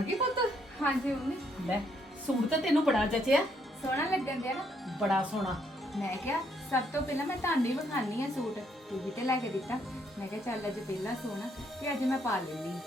ਆ ਗਈ ਪੁੱਤ? ਹਾਂਜੀ ਮੰਮੀ। ਲੈ ਸੂਟ ਤਾਂ ਤੈਨੂੰ ਬੜਾ ਜਚਿਆ। ਸੋਹਣਾ ਲੱਗਣ ਦਿਆ ਨਾ। ਬੜਾ ਸੋਹਣਾ। ਮੈਂ ਕਿਹਾ ਸਭ ਤੋਂ ਪਹਿਲਾਂ ਮੈਂ ਤੁਹਾਨੂੰ ਹੀ ਵਿਖਾਣੀ ਆ ਸੂਟ। ਤੂੰ ਵੀ ਤੇ ਲੈ ਕੇ ਦਿੱਤਾ। ਮੈਂ ਕਿਹਾ ਚੱਲ ਅੱਜ ਪਹਿਲਾ ਸੋਹਣਾ ਤੇ ਅੱਜ ਮੈਂ ਪਾ ਲੈਣੀ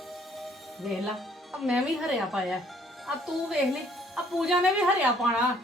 ਵੇਖ ਲਾ ਆ ਮੈਂ ਵੀ ਹਰਿਆ ਪਾਇਆ। ਆ ਤੂੰ ਵੇਖ ਲੈ ਆ ਪੂਜਾ ਨੇ ਵੀ ਹਰਿਆ ਪਾਣਾ।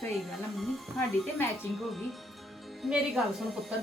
ਸਹੀ ਗੱਲ ਆ ਮੰਮੀ ਸਾਡੀ ਤੇ ਮੈਚਿੰਗ ਹੋ ਗਈ। ਮੇਰੀ ਗੱਲ ਸੁਣ ਪੁੱਤਰ।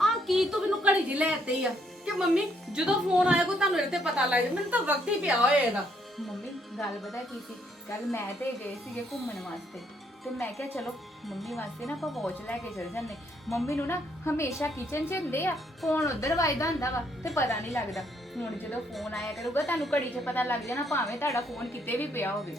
ਆ ਕੀ ਤੂੰ ਮੈਨੂੰ ਘੜੀ ਜੀ ਲੈ ਆਤੀ ਆ? ਕਿ ਮੰਮੀ ਜਦੋਂ ਫੋਨ ਆਇਆ ਕੋ ਤੁਹਾਨੂੰ ਇਹਦੇ ਤੇ ਪਤਾ ਲੱਗ ਗਿਆ ਮੈਨੂੰ ਤਾਂ ਵਕਤ ਹੀ ਪਿਆ ਹੋਇਆ ਇਹਦਾ। ਮੰਮੀ, ਗੱਲ ਪਤਾ ਕੀ ਸੀ? ਕੱਲ ਮੈਂ ਤੇ ਗਏ ਸੀਗੇ ਘੁੰਮਣ ਵਾਸਤੇ। ਤੇ ਮੈਂ ਕਿਹਾ, ਚਲੋ, ਮੰਮੀ ਵਾਸਤੇ ਨਾ ਆਪਾਂ ਵਾਚ ਲੈ ਕੇ ਚਲ ਜਾਂਦੇ। ਮੰਮੀ ਨੂੰ ਨਾ ਹਮੇਸ਼ਾ ਕਿਚਨ 'ਚ ਹੁੰਦੇ ਆ ਫੋਨ ਉਧਰ ਵੱਜਦਾ ਹੁੰਦਾ ਵਾ, ਤੇ ਪਤਾ ਨਹੀਂ ਲੱਗਦਾ। ਹੁਣ ਜਦੋਂ ਫੋਨ ਆਇਆ ਕਰੂਗਾ, ਤੁਹਾਨੂੰ ਘੜੀ 'ਚ ਪਤਾ ਲੱਗ ਜਾਣਾ, ਭਾਵੇਂ ਤੁਹਾਡਾ ਫੋਨ ਕਿਤੇ ਵੀ ਪਿਆ ਹੋਵੇ।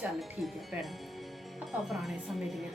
ਚੱਲ ਠੀਕ ਹੈ ਭੈਣਾ, ਆਪਾਂ ਪੁਰਾਣੇ ਸਮੇਂ ਦੀਆਂ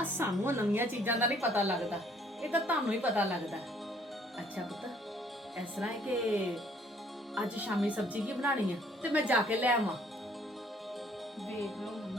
ਆ ਸਾਨੂੰ ਨਵੀਆਂ ਚੀਜ਼ਾਂ ਦਾ ਨਹੀਂ ਪਤਾ ਲੱਗਦਾ। ਇਹ ਤਾਂ ਤੁਹਾਨੂੰ ਹੀ ਪਤਾ ਲੱਗਦਾ। ਅੱਛਾ ਪੁੱਤ, ਇਸ ਤਰ੍ਹਾਂ ਹੈ ਕਿ ਅੱਜ ਸ਼ਾਮੀ ਸਬਜ਼ੀ ਕੀ ਬਣਾਣੀ ਹੈ ਤੇ ਮੈਂ ਜਾ ਕੇ ਲੈ ਆਵਾਂ। ਵੇਖ ਲਓ ਮੰਮੀ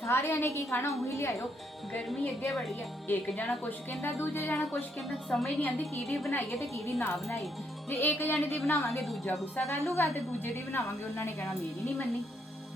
ਸਾਰਿਆਂ ਨੇ ਕੀ ਖਾਣਾ ਉਹੀ ਲਿਆਇਓ। ਗਰਮੀ ਅੱਗੇ ਬੜੀ ਹੈ ਇੱਕ ਜਣਾ ਕੁਛ ਕਹਿੰਦਾ ਦੂਜਾ ਜਣਾ ਕੁਛ ਕਹਿੰਦਾ। ਸਮਝ ਨਹੀਂ ਆਉਂਦੀ ਕਿਹਦੀ ਬਣਾਈਏ ਤੇ ਕਿਹਦੀ ਨਾ ਬਣਾਈਏ। ਜੇ ਇੱਕ ਜਣੇ ਦੀ ਬਣਾਵਾਂਗੇ ਦੂਜਾ ਗੁੱਸਾ ਕਰ ਲੂਗਾ ਤੇ ਦੂਜੇ ਦੀ ਬਣਾਵਾਂਗੇ। ਉਹਨਾਂ ਨੇ ਕਹਿਣਾ ਮੇਰੀ ਨਹੀਂ ਮੰਨੀ।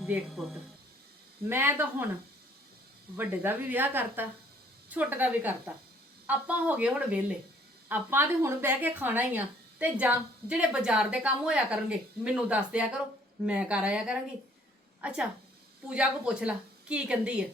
ਵੇਖ ਪੁੱਤ ਮੈਂ ਤਾਂ ਹੁਣ ਵੱਡੇ ਦਾ ਵੀ ਵਿਆਹ ਕਰਤਾ ਛੋਟੇ ਦਾ ਵੀ ਕਰਤਾ। ਆਪਾਂ ਹੋ ਗਏ ਹੁਣ ਵਿਹਲੇ। ਆਪਾਂ ਤੇ ਹੁਣ ਬਹਿ ਕੇ ਖਾਣਾ ਹੀ ਆ। ਤੇ ਜਾਂ ਜਿਹੜੇ ਬਾਜ਼ਾਰ ਦੇ ਕੰਮ ਹੋਇਆ ਕਰਨਗੇ ਮੈਨੂੰ ਦੱਸ ਦਿਆ ਕਰੋ ਮੈਂ ਕਰ ਆਇਆ ਕਰਾਂਗੀ। ਅੱਛਾ ਪੂਜਾ ਕੋ ਪੁੱਛ ਲਾ ਕੀ ਕਹਿੰਦੀ ਹੈ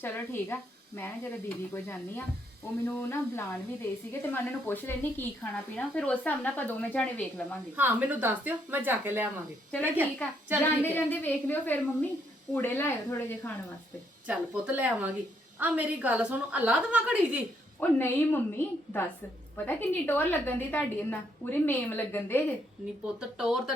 ਚਲੋ ਠੀਕ ਆ ਮੈਂ ਨਾ ਜਦੋਂ ਦੀਦੀ ਕੋ ਜਾਨੀ ਆ ਉਹ ਮੈਨੂੰ ਨਾ ਬੁਲਾਣ ਵੀ ਦੇ ਸੀਗੇ ਤੇ ਮੈਂ ਉਹਨਾਂ ਨੂੰ ਪੁੱਛ ਲੈਣੀ ਕੀ ਖਾਣਾ ਪੀਣਾ ਫਿਰ ਉਸ ਹਿਸਾਬ ਨਾਲ ਆਪਾਂ ਦੋਵੇਂ ਜਾਣੇ ਵੇਖ ਲਵਾਂਗੇ। ਹਾਂ ਮੈਨੂੰ ਦੱਸ ਦਿਓ ਮੈਂ ਜਾ ਕੇ ਲੈ ਆਵਾਂਗੀ। ਚਲੋ ਠੀਕ ਆ ਚੱਲ ਜਾਂਦੇ। ਜਾਂਦੇ ਵੇਖ ਲਿਓ ਫਿਰ ਮੰਮੀ ਪੂੜੇ ਲਾਇਓ ਥੋੜੇ ਜਿਹੇ ਖਾਣ ਵਾਸਤੇ। ਚੱਲ ਪੁੱਤ ਲੈ ਆਵਾਂਗੀ। ਆ ਮੇਰੀ ਗੱਲ ਸੁਣੋ ਅੱਲਾ ਦਵਾ ਘੜੀ ਜੀ? ਉਹ ਨਹੀਂ ਮੰਮੀ ਦੱਸ। ਪਤਾ ਕਿੰਨੀ ਟੋਰ ਲੱਗਣ ਦੀ ਤੁਹਾਡੀ ਇਹਨਾਂ ਪੂਰੀ ਮੇਮ ਲੱਗਣ ਦੇ ਜੇ। ਨੀ ਪੁੱਤ ਟੋਰ ਤਾਂ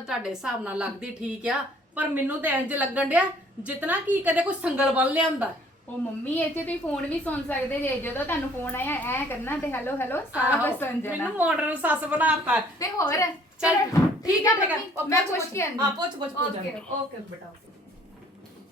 ਤੁਹਾਡੇ ਹਿਸਾਬ ਨਾਲ ਲੱਗਦੀ ਠੀਕ ਆ ਪਰ ਮੈਨੂੰ ਤਾਂ ਇੰਜ ਲੱਗਣ ਡਿਆ ਜਿਤਨਾ ਕੀ ਕਦੇ ਕੋਈ ਸੰਗਲ ਬੰਨ ਲਿਆਂਦਾ ਉਹ ਮੰਮੀ ਇੱਥੇ ਤੁਸੀਂ ਫੋਨ ਵੀ ਸੁਣ ਸਕਦੇ ਜੇ ਜਦੋਂ ਤੁਹਾਨੂੰ ਫੋਨ ਆਇਆ ਐ ਕਰਨਾ ਤੇ ਹੈਲੋ ਹੈਲੋ ਸਾਰਾ ਕੁਝ ਸੁਣ ਜਾਣਾ। ਮੈਨੂੰ ਮਾਡਰਨ ਸੱਸ ਬਣਾਤਾ। ਤੇ ਹੋਰ? ਚੱਲ ਠੀਕ ਹੈ ਠੀਕ ਮੰਮੀ, ਮੈਂ ਪੁੱਛ ਕੇ ਆਂਦੀ ਹਾਂ ਪੁੱਛ ਪੁੱਛ ਪੁੱਛ ਓਕੇ ਓਕੇ ਬੇਟਾ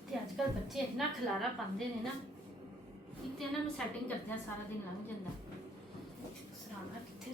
ਤੇ ਅੱਜ ਕੱਲ ਬੱਚੇ ਇੰਨਾ ਖਲਾਰਾ ਪਾਉਂਦੇ ਨੇ ਨਾ ਕਿਤੇ ਇਹਨਾਂ ਨੂੰ ਸੈਟਿੰਗ ਕਰਦਿਆਂ ਸਾਰਾ ਦਿਨ ਲੰਘ ਜਾਂਦਾ।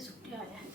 ਸਰਾਣਾ ਕਿੱਥੇ ਸੁੱਟਿਆ ਹੋਇਆ ਹੈ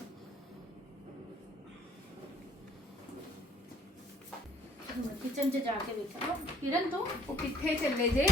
ਮੈਂ ਕਿਚਨ 'ਚ ਜਾ ਕੇ ਵੇਖਾਂ ਕਿਰਨ ਤੂੰ ਉਹ ਕਿੱਥੇ ਚੱਲੇ ਜੇ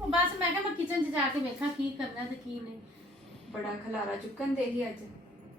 ਉਹ ਬਸ ਮੈਂ ਕਿਹਾ ਮੈਂ ਕਿਚਨ 'ਚ ਜਾ ਕੇ ਵੇਖਾਂ ਕੀ ਕਰਨਾ ਤੇ ਕੀ ਨਹੀਂ ਬੜਾ ਖਲਾਰਾ ਚੁੱਕਣ ਦੇ ਹੀ ਅੱਜ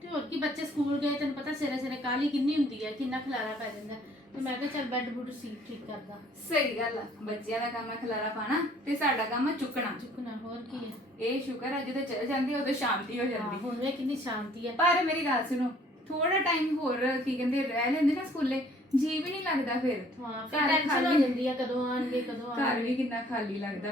ਤੇ ਹੋਰ ਕੀ ਬੱਚੇ ਸਕੂਲ ਗਏ ਤੈਨੂੰ ਪਤਾ ਸਿਰੇ ਸਿਰੇ ਕਾਲੀ ਕਿੰਨੀ ਹੁੰਦੀ ਹੈ ਕਿੰਨਾ ਖਲਾਰਾ ਪੈ ਜਾਂਦਾ ਤੇ ਮੈਂ ਕਿਹਾ ਚੱਲ ਬੈੱਡ ਬੁੱਡ ਸੀਟ ਠੀਕ ਕਰਦਾ। ਸਹੀ ਗੱਲ ਆ। ਬੱਚਿਆਂ ਦਾ ਕੰਮ ਹੈ ਖਲਾਰਾ ਪਾਣਾ ਤੇ ਸਾਡਾ ਕੰਮ ਹੈ ਚੁੱਕਣਾ। ਚੁੱਕਣਾ ਹੋਰ ਕੀ ਹੈ ਇਹ ਸ਼ੁਕਰ ਹੈ ਜਦੋਂ ਚੱਲ ਜਾਂਦੀ ਉਦੋਂ ਸ਼ਾਂਤੀ ਹੋ ਹਾਂ, ਜਾਂਦੀ ਹੁਣ ਵੇ ਕਿੰਨੀ ਸ਼ਾਂਤੀ ਹੈ ਪਰ ਮੇਰੀ ਗੱਲ ਸੁਣੋ ਥੋੜਾ ਟਾਈਮ ਹੋਰ ਕੀ ਕਹਿੰਦੇ ਰਹਿ ਲੈਂਦੇ ਨਾ ਸਕੂਲੇ ਜੀ ਵੀ ਨਹੀਂ ਲੱਗਦਾ ਫਿਰ। ਹਾਂ ਫਿਰ ਘਰ ਟੈਨਸ਼ਨ ਹੋ ਖਾਲੀ। ਜਾਂਦੀ ਹੈ ਕਦੋਂ ਆਣਗੇ ਕਦੋਂ ਘਰ ਆਣਗੇ ਵੀ ਕਿੰਨਾ ਖਾਲੀ ਲੱਗਦਾ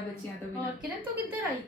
ਬੱਚਿਆਂ ਤੋਂ ਬਿਨਾਂ। ਹੋਰ ਕਿਰਨ ਤੂੰ ਕਿੱਧਰ ਆਈ?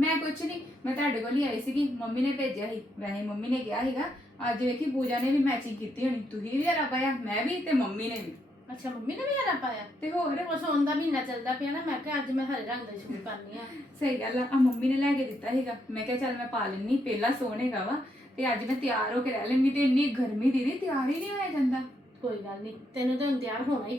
ਮੈਂ ਕੁਛ ਨਹੀਂ ਮੈਂ ਤੁਹਾਡੇ ਕੋਲ ਹੀ ਆਈ ਸੀਗੀ ਮੰਮੀ ਨੇ ਭੇਜਿਆ ਸੀ। ਵੈਸੇ ਮੰਮੀ ਨੇ ਕਿਹਾ ਸੀਗਾ ਅੱਜ ਵੇਖੀ ਪੂਜਾ ਨੇ ਵੀ ਮੈਚਿੰਗ ਕੀਤੀ ਹੋਣੀ ਤੁਸੀਂ ਵੀ ਹਰਾ ਪਾਇਆ ਮੈਂ ਵੀ ਤੇ ਮੰਮੀ ਨੇ ਵੀ। ਅੱਛਾ ਮੰਮੀ ਨੇ ਵੀ ਹਰਾ ਪਾਇਆ? ਤੇ ਹੋਰ? ਉਹ ਸੌਣ ਦਾ ਮਹੀਨਾ ਚੱਲਦਾ ਪਿਆ ਨਾ ਮੈਂ ਕਿਹਾ ਅੱਜ ਮੈਂ ਹਰੇ ਰੰਗ ਦਾ ਸ਼ੁਰੂ ਕਰਨੀ ਆ ਸਹੀ ਗੱਲ ਆ ਆਹ ਮੰਮੀ ਨੇ ਲੈ ਕੇ ਦਿੱਤਾ ਸੀਗਾ। ਮੈਂ ਕਿਹਾ ਚੱਲ ਮੈਂ ਪਾ ਲੈਣੀ ਪਹਿਲਾ ਸੋਹਣੇਗਾ ਵਾ ਤੇ ਅੱਜ ਮੈਂ ਤਿਆਰ ਹੋ ਕੇ ਰਹਿ ਲੈਂਦੀ ਤੇ ਇੰਨੀ ਗਰਮੀ ਦੀਦੀ ਤਿਆਰ ਹੀ ਨਹੀਂ ਹੋਇਆ ਜਾਂਦਾ। ਕੋਈ ਗੱਲ ਨਹੀਂ ਤੈਨੂੰ ਤਾਂ ਹੁਣ ਤਿਆਰ ਹੋਣਾ ਹੀ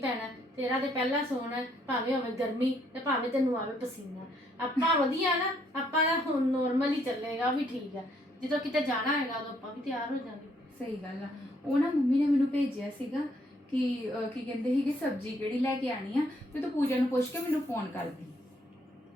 ਪੈਣਾ ਤੇਰਾ ਤੇ ਪਹਿਲਾ ਸੋਣ ਹੈ ਭਾਵੇਂ ਹੋਵੇ ਗਰਮੀ ਤੇ ਭਾਵੇਂ ਤੈਨੂੰ ਆਵੇ ਪਸੀਨਾ। ਆਪਾਂ ਵਧੀਆ ਨਾ ਆਪਾਂ ਦਾ ਹੁਣ ਨੋਰਮਲ ਹੀ ਚੱਲੇਗਾ ਉਹ ਵੀ ਠੀਕ ਹੈ ਜਦੋਂ ਕਿਤੇ ਜਾਣਾ ਹੈਗਾ ਉਦੋਂ ਆਪਾਂ ਵੀ ਤਿਆਰ ਹੋ ਜਾਵਾਂਗੇ ਸਹੀ ਗੱਲ ਆ। ਉਹ ਨਾ ਮੰਮੀ ਨੇ ਮੈਨੂੰ ਭੇਜਿਆ ਸੀਗਾ ਕਿ ਅਹ, ਕੀ ਕਹਿੰਦੇ ਸੀਗੇ ਸਬਜ਼ੀ ਕਿਹੜੀ ਲੈ ਕੇ ਆਣੀ ਆ ਤੇ ਤੂੰ ਪੂਜਾ ਨੂੰ ਪੁੱਛ ਕੇ ਮੈਨੂੰ ਫੋਨ ਕਰਦੀ।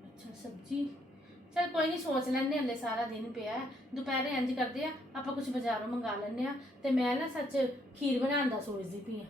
ਅੱਛਾ ਸਬਜੀ? ਚਲ ਕੋਈ ਨਹੀਂ ਸੋਚ ਲੈਣੇ ਹਲੇ ਸਾਰਾ ਦਿਨ ਪਿਆ ਹੈ। ਦੁਪਹਿਰੇ ਇੰਜ ਕਰਦੇ ਆ ਆਪਾਂ ਕੁਝ ਬਾਜ਼ਾਰੋਂ ਮੰਗਾ ਲੈਣੇ ਆ ਤੇ ਮੈਂ ਨਾ ਸੱਚ ਖੀਰ ਬਣਾਉਣ ਦਾ ਸੋਚਦੀ ਪਈ ਆ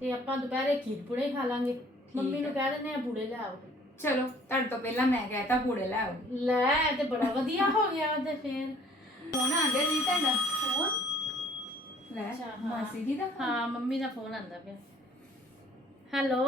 ਤੇ ਆਪਾਂ ਦੁਪਹਿਰੇ ਖੀਰ ਪੂੜੇ ਹੀ ਖਾ ਲਾਂਗੇ। ਮੰਮੀ ਨੂੰ ਕਹਿ ਦਿੰਦੇ ਆ ਪੂੜੇ ਲੈ ਆਓ। ਚਲੋ ਤੁਹਾਡੇ ਤੋਂ ਪਹਿਲਾਂ ਮੈਂ ਕਹਿਤਾ ਪੂੜੇ ਲੈ ਆਓ। ਲੈ ਇਹ ਤੇ ਬੜਾ ਵਧੀਆ ਹੋ ਗਿਆ ਤੇ ਫੇਰ। ਫੋਨ ਆਂਦੇ ਜੀ ਤੁਹਾਡਾ? ਫੋਨ? ਲੈ ਅੱਛਾ, ਹਾਂ। ਮਾਸੀ ਜੀ ਦਾ ਹਾਂ ਮੰਮੀ ਦਾ ਫੋਨ ਆਂਦਾ ਪਿਆ। ਹੈਲੋ?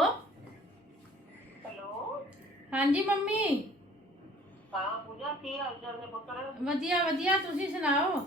ਹੈਲੋ? ਹਾਂਜੀ ਮੰਮੀ? ਹਾਂ ਪੂਜਾ ਕੀ ਹਾਲ ਚਾਲ ਨੇ ਪੁੱਤਰ? ਵਧੀਆ ਵਧੀਆ ਤੁਸੀਂ ਸੁਣਾਓ?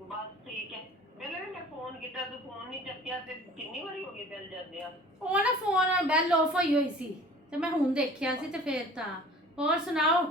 ਬਸ ਠੀਕ ਹੈ। ਮੈਨੂੰ ਵੀ ਮੈਂ ਫੋਨ ਕੀਤਾ ਤੂੰ ਫੋਨ ਨਹੀਂ ਚੱਕਿਆ ਤੇ ਕਿੰਨੀ ਵਾਰੀ ਹੋ ਗਈ ਬਿੱਲ ਜਾਂਦੇ ਆ? ਉਹ ਨਾ ਫੋਨ ਬੈਲ ਆਫ ਹੋਈ ਹੋਈ ਸੀ ਤੇ ਮੈਂ ਹੁਣ ਦੇਖਿਆ ਸੀ ਤੇ ਫੇਰ ਤਾਂ। ਹੋਰ ਸੁਣਾਓ?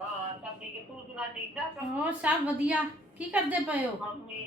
ਹਾਂ ਸਭ ਠੀਕ ਹੈ। ਤੂੰ ਸੁਣਾ ਠੀਕ ਠਾਕ? ਹੋਰ ਸਭ ਵਧੀਆ। ਕੀ ਕਰਦੇ ਪਏ ਹੋ? ਮੰਮੀ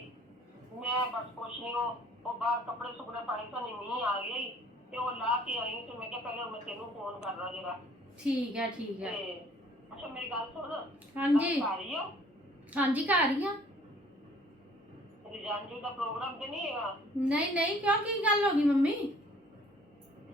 ਮੈਂ ਬਸ ਕੁਛ ਨਹੀਂ ਉਹ ਉਹ ਬਾਹਰ ਕੱਪੜੇ ਸੁਕਣੇ ਪਾਏ ਤਾਂ ਨਹੀਂ ਮੀਂਹ ਆ ਗਿਆ ਈ। ਤੇ ਉਹ ਲਾ ਕੇ ਆਈ ਤੇ ਮੈਂ ਕਿਹਾ ਪਹਿਲਾਂ ਮੈਂ ਤੈਨੂੰ ਫੋਨ ਕਰਨਾ ਜਰਾ। ਠੀਕ ਹੈ ਠੀਕ ਹੈ। ਤੇ ਅੱਛਾ ਮੇਰੀ ਗੱਲ ਸੁਣ। ਹਾਂਜੀ। ਆ ਰਹੀ ਆ? ਹਾਂਜੀ ਘਰ ਹੀ ਆ। ਰਿਜਾਨਜੂ ਦਾ ਪ੍ਰੋਗਰਾਮ ਤੇ ਨਹੀਂ ਹੈਗਾ? ਨਹੀਂ ਨਹੀਂ ਕਿਉਂ ਕੀ ਗੱਲ ਹੋ ਗਈ ਮੰਮੀ?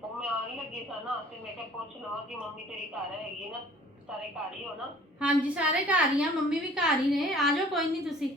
ਉਹ ਮੈਂ ਆਣ ਲੱਗੀ ਸਾਂ ਨਾ ਤੇ ਮੈਂ ਕਿਹਾ ਪੁੱਛ ਲਵਾਂ ਕਿ ਮੰਮੀ ਤੇਰੀ ਘਰ ਹੈਗੀ ਨਾ। ਸਾਰੇ ਘਰ ਹੀ ਹੋ ਨਾ? ਹਾਂਜੀ ਸਾਰੇ ਘਰ ਹੀ ਆ ਮੰਮੀ ਵੀ ਘਰ ਹੀ ਨੇ। ਆ ਜਾਓ ਕੋਈ ਨਹੀਂ ਤੁਸੀਂ।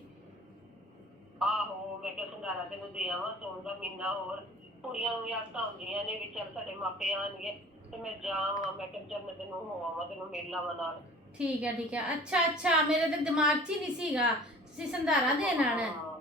ਆਹੋ ਮੈਂ ਕਿਹਾ ਸੰਗਾਰਾ ਤੈਨੂੰ ਦੇ ਆਵਾਂ ਸੋਨ ਦਾ ਮਹੀਨਾ ਹੋਰ। ਕੁੜੀਆਂ ਨੂੰ ਵੀ ਆਸਾਂ ਹੁੰਦੀਆਂ ਨੇ ਵੀ ਚੱਲ ਸਾਡੇ ਮਾਪੇ ਆਣਗੇ ਤੇ ਮੈਂ ਜਾਵਾਂ। ਮੈਂ ਕਿਹਾ ਚੱਲ ਮੈਂ ਤੈਨੂੰ ਹੋ ਆਵਾਂ ਤੈਨੂੰ ਮਿਲ ਆਵਾਂ ਨਾਲ ਠੀਕ ਹੈ ਠੀਕ ਹੈ ਅੱਛਾ ਅੱਛਾ ਮੇਰੇ ਤੇ ਦਿਮਾਗ 'ਚ ਹੀ ਨਹੀਂ ਸੀਗਾ। ਤੁਸੀਂ ਸੰਧਾਰਾ ਦੇਣ ਆਣਾ ਹੈ। ਹਾਂ।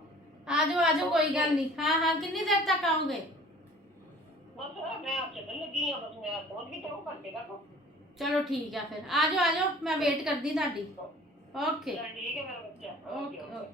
ਆ ਜਾਓ ਆ ਜਾਓ ਕੋਈ ਗੱਲ ਨਹੀਂ ਹਾਂ ਹਾਂ ਕਿੰਨੀ ਦੇਰ ਤੱਕ ਆਓਗੇ? ਬਸ ਮੈਂ ਆਪ ਚੱਲਣ ਲੱਗੀ ਆ ਬਸ ਮੈਂ ਪਹੁੰਚ ਵੀ ਜਾਊਂ ਘੰਟੇ ਤੱਕ। ਚਲੋ ਠੀਕ ਹੈ ਫਿਰ। ਆ ਜਾਓ ਆ ਜਾਓ ਮੈਂ ਵੇਟ ਕਰਦੀ ਤੁਹਾਡੀ। ਓਕੇ ਚੱਲ ਠੀਕ ਹੈ ਮੇਰਾ ਬੱਚਾ। ਓਕੇ ਓਕੇ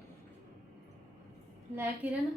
ਲੈ ਕਿਰਨ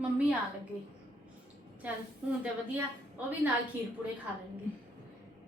ਮੰਮੀ ਆ ਲੱਗੇ। ਚੱਲ ਹੁਣ ਤੇ ਵਧੀਆ ਉਹ ਵੀ ਨਾਲ ਖੀਰ ਪੂੜੇ ਖਾ ਲੈਣਗੇ।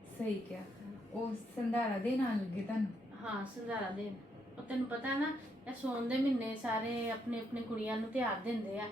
ਸਹੀ ਕਿਹਾ। ਉਹ ਸੰਧਾਰਾ ਦੇ ਨਾਲ ਲੱਗੇ ਤੁਹਾਨੂੰ? ਹਾਂ ਸੰਧਾਰਾ ਦੇਣ। ਉਹ ਤੈਨੂੰ ਪਤਾ ਨਾ ਇਹ ਸੌਣ ਦੇ ਮਹੀਨੇ ਸਾਰੇ ਆਪਣੇ ਆਪਣੇ ਕੁੜੀਆਂ ਨੂੰ ਤਿਆਰ ਦਿੰਦੇ ਆ।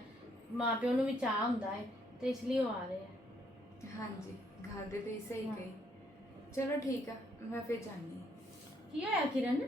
ਮਾਂ ਪਿਓ ਨੂੰ ਵੀ ਚਾਹ ਹੁੰਦਾ ਹੈ ਤੇ ਇਸ ਲਈ ਉਹ ਆ ਰਹੇ ਆ। ਹਾਂਜੀ ਗੱਲ ਤੇ ਤੁਸੀਂ ਸਹੀ ਕਹੀ। ਚਲੋ ਠੀਕ ਆ ਮੈਂ ਫਿਰ ਜਾਣੀ ਕੀ ਹੋਇਆ ਕਿਰਨ?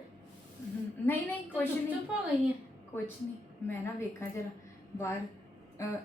ਨਹੀਂ ਨਹੀਂ ਕੁਝ ਕੁਛ ਨਹੀਂ। ਚੁੱਪ ਹੋ ਗਈ ਹੈ? ਕੁਛ ਨਹੀਂ ਮੈਂ ਨਾ ਵੇਖਾਂ ਜਰਾ ਬਾਹਰ।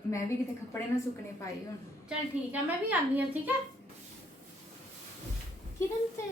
ਮੈਂ ਵੀ ਕਿਤੇ ਕੱਪੜੇ ਨਾ ਸੁੱਕਣੇ ਪਾਏ ਹੁਣ। ਚਲ ਠੀਕ ਆ ਮੈਂ ਵੀ ਆਉਂਦੀ ਹਾਂ ਠੀਕ ਹੈ ਕਿਰਨ ਤੇ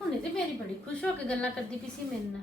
ਹੁਣੇ ਤੇ ਮੇਰੀ ਬੜੀ ਖੁਸ਼ ਹੋ ਕੇ ਗੱਲਾਂ ਕਰਦੀ ਪਈ ਸੀ ਮੇਰੇ ਨਾਲ।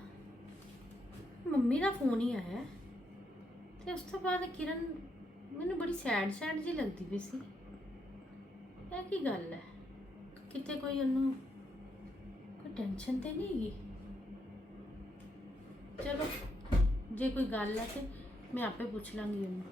ਮੰਮੀ ਦਾ ਫੋਨ ਹੀ ਆਇਆ ਤੇ ਉਸ ਤੋਂ ਬਾਅਦ ਕਿਰਨ ਮੈਨੂੰ ਬੜੀ ਸੈਡ ਸੈਡ ਜੀ ਲੱਗਦੀ ਪਈ ਸੀ। ਇਹ ਕੀ ਗੱਲ ਹੈ? ਕਿਤੇ ਕੋਈ ਉਹਨੂੰ ਕੋਈ ਟੈਨਸ਼ਨ ਤੇ ਨਹੀਂ ਹੈਗੀ? ਚਲੋ ਜੇ ਕੋਈ ਗੱਲ ਹੈ ਤੇ ਮੈਂ ਆਪੇ ਪੁੱਛ ਲਾਂਗੀ ਉਹਨੂੰ।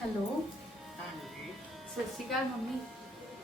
ਹੈਲੋ? ਹਾਂਜੀ। ਸਤਿ ਸ਼੍ਰੀ ਅਕਾਲ ਮੰਮੀ।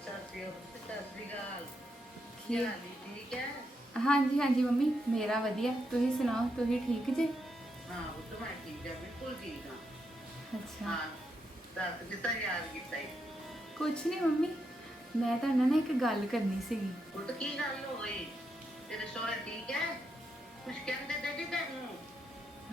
ਸਤਿ ਸ੍ਰੀ ਅਕਾਲ। ਕੀ ਠੀਕ ਹੈ? ਹਾਂਜੀ ਹਾਂਜੀ ਮੰਮੀ ਮੇਰਾ ਵਧੀਆ। ਤੁਸੀਂ ਸੁਣਾਓ ਤੁਸੀਂ ਠੀਕ ਜੇ? ਹਾਂ ਉਹ ਤਾਂ ਮੈਂ ਠੀਕ ਹੈ ਬਿਲਕੁਲ ਠੀਕ ਹਾਂ ਅੱਛਾ। ਹਾਂ ਦੱਸ ਕਿੱਦਾਂ ਯਾਦ ਕੀਤਾ ਈ? ਕੁਛ ਨਹੀਂ ਮੰਮੀ ਮੈਂ ਤੁਹਾਡੇ ਨਾਲ ਨਾ ਇੱਕ ਗੱਲ ਕਰਨੀ ਸੀਗੀ। ਉਹ ਤਾਂ ਕੀ ਗੱਲ ਹੋਈ ਤੇਰੇ ਸੋਹਰੇ ਠੀਕ ਹੈ ਕੁਝ ਕਹਿੰਦੇ ਤੇ ਨਹੀਂ ਤੈਨੂੰ?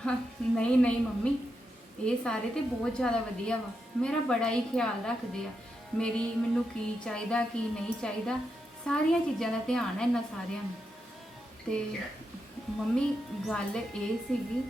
ਹਾਂ, ਨਹੀਂ ਨਹੀਂ ਮੰਮੀ ਇਹ ਸਾਰੇ ਤੇ ਬਹੁਤ ਜ਼ਿਆਦਾ ਵਧੀਆ ਵਾ। ਮੇਰਾ ਬੜਾ ਹੀ ਖਿਆਲ ਰੱਖਦੇ ਆ। ਮੇਰੀ ਮੈਨੂੰ ਕੀ ਚਾਹੀਦਾ ਕੀ ਨਹੀਂ ਚਾਹੀਦਾ ਸਾਰੀਆਂ ਚੀਜ਼ਾਂ ਦਾ ਧਿਆਨ ਹੈ ਇਹਨਾਂ ਸਾਰਿਆਂ ਨੂੰ। ਤੇ ਮੰਮੀ ਗੱਲ ਇਹ ਸੀਗੀ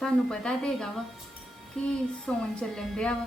ਤੁਹਾਨੂੰ ਪਤਾ ਤੇ ਹੈਗਾ ਵਾ ਕਿ ਸੌਣ ਚੱਲਣ ਡਿਆ ਵਾ।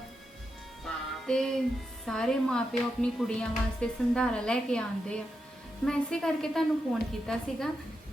ਤੇ ਸਾਰੇ ਮਾਪਿਓ ਆਪਣੀ ਕੁੜੀਆਂ ਵਾਸਤੇ ਸੰਧਾਰਾ ਲੈ ਕੇ ਆਉਂਦੇ ਆ। ਮੈਂ ਇਸੇ ਕਰਕੇ ਤੁਹਾਨੂੰ ਫੋਨ ਕੀਤਾ ਸੀਗਾ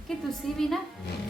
ਕਿ ਤੁਸੀਂ ਵੀ ਨਾ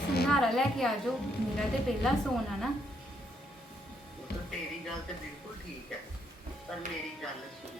ਸੰਧਾਰਾ ਲੈ ਕੇ ਆ ਜਾਓ। ਮੇਰਾ ਤੇ ਪਹਿਲਾ ਸੋਨ ਆ ਨਾ। ਉਹ ਤੇਰੀ ਗੱਲ ਤੇ ਬਿਲਕੁਲ ਠੀਕ ਹੈ ਪਰ ਮੇਰੀ ਗੱਲ ਸੁਣ।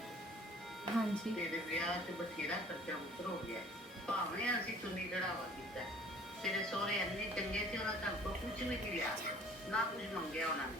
ਹਾਂਜੀ। ਤੇਰੇ ਵਿਆਹ ਤੇ ਬਥੇਰਾ ਖਰਚਾ ਉਤਰ ਹੋ ਗਿਆ। ਭਾਵੇਂ ਅਸੀਂ ਚੁੰਨੀ ਚੜਾਵਾ ਕੀਤਾ ਤੇਰੇ ਸੋਹਰੇ ਵੀ ਨਹੀਂ ਲਿਆ ਨਾ ਕੁਝ ਮੰਗਿਆ ਉਹਨਾਂ ਨੇ।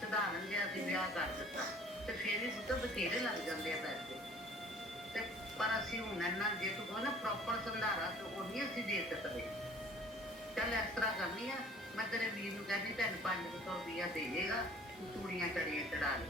ਸਧਾਰਨ ਜਿਹਾ ਅਸੀਂ ਵਿਆਹ ਕਰ ਦਿੱਤਾ। ਤੇ ਫਿਰ ਵੀ ਤਾਂ ਬਥੇਰੇ ਲੱਗ ਜਾਂਦੇ ਆ ਪੈਸੇ। ਤੇ ਪਰ ਅਸੀਂ ਹੁਣ ਇੰਨਾ ਜੇ ਤੂੰ ਕਹੋ ਨਾ ਪ੍ਰੋਪਰ ਸੰਧਾਰਾ, ਤੇ ਉਹ ਨਹੀਂ ਅਸੀਂ ਦੇ ਸਕਦੇ ਚੱਲ ਇਸ ਤਰ੍ਹਾਂ ਕਰਨੀ ਆ। ਮੈਂ ਤੇਰੇ ਵੀਰ ਨੂੰ ਕਹਿੰਦੀ ਤੈਨੂੰ 500 ਰੁਪਇਆ ਦੇ ਦੇਗਾ। ਤੂੰ ਚੂੜੀਆਂ ਚੜੀਆਂ ਚੜਾ ਲੈ।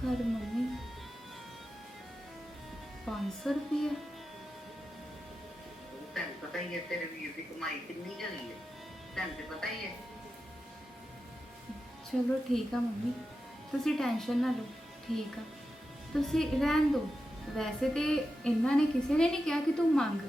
ਹਰ ਮੰਮੀ 500 ਰੁਪਏ ਪਤਾ ਹੀ ਹੈ ਤੇਰੇ ਵੀਰ ਦੀ ਕਮਾਈ ਕਿੰਨੀ ਗਈ ਹੈ। ਤੈਨੂੰ ਤੇ ਪਤਾ ਹੀ ਹੈ। ਚਲੋ ਠੀਕ ਆ ਮੰਮੀ ਤੁਸੀਂ ਟੈਨਸ਼ਨ ਨਾ ਲਓ ਠੀਕ ਆ। ਤੁਸੀਂ ਰਹਿਣ ਦਿਓ ਵੈਸੇ ਤੇ ਇਹਨਾਂ ਨੇ ਕਿਸੇ ਨੇ ਨਹੀਂ ਕਿਹਾ ਕਿ ਤੂੰ ਮੰਗ।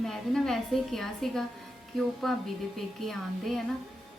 ਮੈਂ ਤੇ ਨਾ ਵੈਸੇ ਹੀ ਕਿਹਾ ਸੀਗਾ ਕਿ ਉਹ ਭਾਬੀ ਦੇ ਪੇਕੇ ਆਂਦੇ ਆ ਨਾ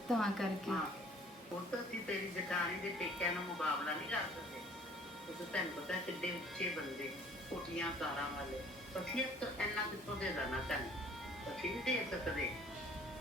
ਤਾਂ ਕਰਕੇ। ਹਾਂ ਉਹ ਤਾਂ ਅਸੀਂ ਤੇਰੀ ਜਟਾਣੀ ਦੇ ਪੇਕਿਆਂ ਨਾਲ ਮੁਕਾਬਲਾ ਨਹੀਂ ਕਰ ਸਕਦੇ। ਉਹ ਤਾਂ ਤੈਨੂੰ ਪਤਾ ਕਿੱਡੇ ਉੱਚੇ ਬੰਦੇ ਕੋਠੀਆਂ ਕਾਰਾਂ ਵਾਲੇ। ਅਸੀਂ ਤਾਂ ਇੰਨਾ ਕਿੱਥੋਂ ਦੇ ਦੇਣਾ ਤੈਨੂੰ ਅਸੀਂ ਨਹੀਂ ਦੇ ਸਕਦੇ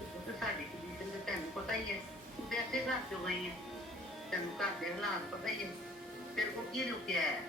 ਉਹ ਤਾਂ ਸਾਡੀ ਕੰਡੀਸ਼ਨ ਤੇ ਤੈਨੂੰ ਪਤਾ ਹੀ ਹੈ। ਤੂੰ ਤੇ ਇੱਥੇ ਘਰ ਚੋਂ ਗਈ ਹੈ। ਤੈਨੂੰ ਘਰ ਦੇ ਹਾਲਾਤ ਪਤਾ ਹੀ ਹੈ। ਤੇਰੇ ਕੋਲ ਕੀ ਰੁਕਿਆ ਹੈ?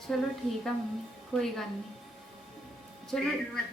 ਚਲੋ ਠੀਕ ਆ ਮੰਮੀ ਕੋਈ ਗੱਲ ਨਹੀਂ। ਚਲੋ ਫਿਰ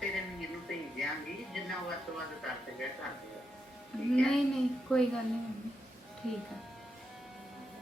ਤੇਰੇ ਵੀਰ ਨੂੰ ਭੇਜ ਦਿਆਂਗੀ ਜਿੰਨਾ ਵੱਧ ਤੋਂ ਵੱਧ ਕਰ ਸਕਿਆ ਕਰ ਨਹੀਂ ਨਹੀਂ ਕੋਈ ਗੱਲ ਨਹੀਂ ਮੰਮੀ। ਠੀਕ ਆ।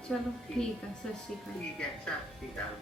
ਚਲੋ ਠੀਕ ਆ ਸਤਿ ਸ਼੍ਰੀ ਅਕਾਲ। ਠੀਕ ਹੈ ਸਤਿ ਸ਼੍ਰੀ ਅਕਾਲ।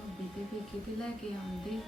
ਭਾਬੀ ਦੇ ਪੇਕੇ ਤੇ ਲੈ ਕੇ ਆਉਂਦੇ।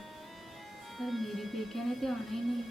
ਪਰ ਮੇਰੇ ਪੇਕਿਆਂ ਨੇ ਤੇ ਆਉਣਾ ਹੀ ਨਹੀਂ।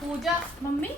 ਪੂਜਾ ਮੰਮੀ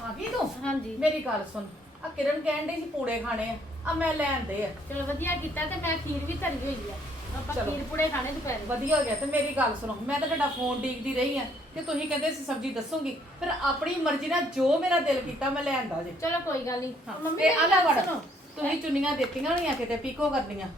ਆ ਗਈ ਤੂੰ? ਹਾਂਜੀ। ਮੇਰੀ ਗੱਲ ਸੁਣ। ਆ ਕਿਰਨ ਕਹਿਣ ਡਈ ਸੀ ਪੂੜੇ ਖਾਣੇ ਆ। ਆ ਮੈਂ ਲੈਣ ਦੇ ਆ। ਚਲੋ ਵਧੀਆ ਕੀਤਾ ਤੇ ਮੈਂ ਖੀਰ ਵੀ ਧਰੀ ਹੋਈ ਆ। ਆਪਾਂ ਚਲੋ। ਖੀਰ ਪੂੜੇ ਖਾਣੇ ਦੁਪਹਿਰੇ। ਵਧੀਆ ਹੋ ਗਿਆ ਤੇ ਮੇਰੀ ਗੱਲ ਸੁਣੋ ਮੈਂ ਤਾਂ ਤੁਹਾਡਾ ਫੋਨ ਡੀਕਦੀ ਰਹੀ ਆ ਕਿ ਤੁਸੀਂ ਕਹਿੰਦੇ ਸੀ ਸਬਜ਼ੀ ਦੱਸੋਗੀ ਫਿਰ ਆਪਣੀ ਮਰਜ਼ੀ ਨਾਲ ਜੋ ਮੇਰਾ ਦਿਲ ਕੀਤਾ ਮੈਂ ਲੈ ਆਂਦਾ ਜੇ। ਚਲੋ ਕੋਈ ਗੱਲ ਨਹੀਂ। ਮੰਮੀ ਤੇ ਮੇਰੀ ਆਲਾ ਗੱਲ ਵੜ। ਸੁਣੋ। ਤੁਸੀਂ ਚੁੰਨੀਆਂ ਦਿੱਤੀਆਂ ਹੋਣੀਆਂ ਕਿਤੇ ਪੀਕੋ ਕਰਨੀਆਂ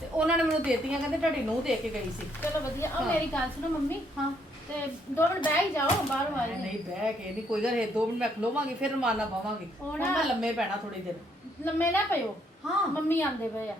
ਤੇ ਉਹਨਾਂ ਨੇ ਮੈਨੂੰ ਦੇਤੀਆਂ ਕਹਿੰਦੇ ਤੁਹਾਡੀ ਨੂੰ ਦੇ ਕੇ ਗਈ ਸੀ। ਚਲੋ ਵਧੀਆ ਆ ਹਾਂ। ਮੇਰੀ ਗੱਲ ਸੁਣੋ ਮੰਮੀ ਹਾਂ ਤੇ ਦੋ ਮਿੰਟ ਬਹਿ ਹੀ ਜਾਓ ਬਾਹਰੋਂ ਨਹੀਂ ਬਹਿ ਕੇ ਨਹੀਂ ਕੋਈ ਗੱਲ ਇਹ ਦੋ ਮਿੰਟ ਮੈਂ ਖਲੋਵਾਂਗੀ ਫਿਰ ਰਮਾਨਾ ਪਾਵਾਂਗੀ। ਉਹ ਹੁਣ ਨਾ- ਮੈਂ ਲੰਮੇ ਪੈਣਾ ਥੋੜੀ ਦੇਰ। ਲੰਮੇ ਨਾ ਪਇਓ। ਹਾਂ। ਮੰਮੀ ਆਂਦੇ ਪਏ ਆ।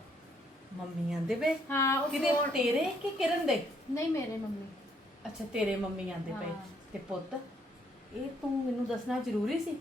ਮੰਮੀ ਆਂਦੇ ਵੇ? ਹਾਂ ਉਹ ਕਿਤੇ ਤੇਰੇ ਕਿ ਕਿਰਨ ਦੇ? ਨਹੀਂ ਮੇਰੇ ਮੰਮੀ। ਅੱਛਾ ਤੇਰੇ ਮੰਮੀ ਆਂਦੇ ਪਏ। ਹਾਂ। ਤੇ ਪੁੱਤ ਇਹ ਤੂੰ ਮੈਨੂੰ ਦੱਸਣਾ ਜ਼ਰੂਰੀ ਸੀ?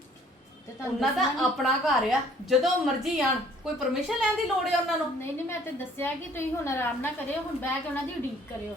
ਤੇ ਤੁਹਾਨੂੰ ਉਹਨਾਂ ਦਾ ਆਪਣਾ ਘਰ ਆ ਜਦੋਂ ਮਰਜ਼ੀ ਆਣ। ਕੋਈ ਪਰਮਿਸ਼ਨ ਲੈਣ ਦੀ ਲੋੜ ਹੈ ਉਹਨਾਂ ਨੂੰ? ਨਹੀਂ ਨਹੀਂ ਮੈਂ ਤੇ ਦੱਸਿਆ ਕਿ ਤੁਸੀਂ ਹੁਣ ਆਰਾਮ ਨਾ ਕਰਿਓ ਹੁਣ ਬਹਿ ਕੇ ਉਹਨਾਂ ਦੀ ਉਡੀਕ ਕਰਿਓ।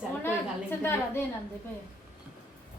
ਚੱਲ ਉਹ ਕੋਈ ਨਾ ਗੱਲ ਨੀ, ਸੰਧਾਰਾ ਦੇਣ ਆਂਦੇ ਪਏ ਆ।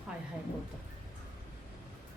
ਹਾਏ ਹਾਏ ਪੁੱਤ।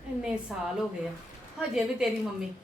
ਇੰਨੇ ਸਾਲ ਹੋ ਗਏ ਆ। ਹਜੇ ਵੀ ਤੇਰੀ ਮੰਮੀ।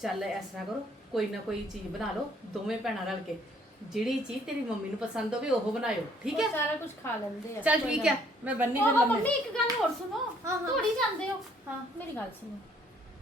ਚੱਲ ਇਸ ਤਰ੍ਹਾਂ ਕਰੋ। ਕੋਈ ਨਾ ਕੋਈ ਚੀਜ਼ ਬਣਾ ਲਓ ਦੋਵੇਂ ਭੈਣਾਂ ਰਲ ਕੇ। ਜਿਹੜੀ ਚੀਜ਼ ਤੇਰੀ ਮੰਮੀ ਨੂੰ ਪਸੰਦ ਹੋਵੇ ਉਹ ਬਣਾਇਓ ਠੀਕ ਹੈ? ਉਹ ਸਾਰਾ ਕੁਝ ਖਾ ਲੈਂਦੇ ਆ ਚੱਲ ਠੀਕ ਹੈ ਮੈਂ ਬੰਨੀ ਉਹ ਫਿਰ ਲੰਮੇ। ਮੰਮੀ ਇੱਕ ਗੱਲ ਹੋਰ ਸੁਣੋ ਹਾਂ, ਹਾਂ। ਥੋੜੀ ਜਾਂਦੇ ਹੋ। ਹਾਂ। ਮੇਰੀ ਗੱਲ ਸੁਣੋ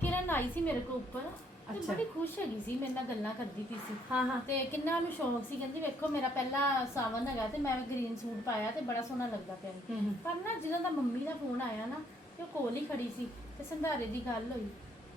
ਕਿਰਨ ਆਈ ਸੀ ਮੇਰੇ ਕੋਲ ਉੱਪਰ ਤੇ ਅੱਛਾ। ਬੜੀ ਖੁਸ਼ ਹੈਗੀ ਸੀ ਮੇਰੇ ਨਾਲ ਗੱਲਾਂ ਕਰਦੀ ਪਈ ਸੀ। ਹਾਂ ਹਾਂ। ਤੇ ਕਿੰਨਾ ਉਹਨੂੰ ਸ਼ੌਂਕ ਸੀ ਕਹਿੰਦੀ ਵੇਖੋ ਮੇਰਾ ਪਹਿਲਾ ਸਾਵਨ ਹੈਗਾ ਤੇ ਮੈਂ ਗ੍ਰੀਨ ਸੂਟ ਪਾਇਆ ਤੇ ਬੜਾ ਸੋਹਣਾ ਲੱਗਦਾ ਪਿਆ। ਸੀ। ਪਰ ਨਾ ਜਦੋਂ ਦਾ ਮੰਮੀ ਦਾ ਫੋਨ ਆਇਆ ਨਾ ਤੇ ਉਹ ਕੋਲ ਹੀ ਖੜੀ ਸੀ ਤੇ ਸੰਧਾਰੇ ਦੀ ਗੱਲ ਹੋਈ।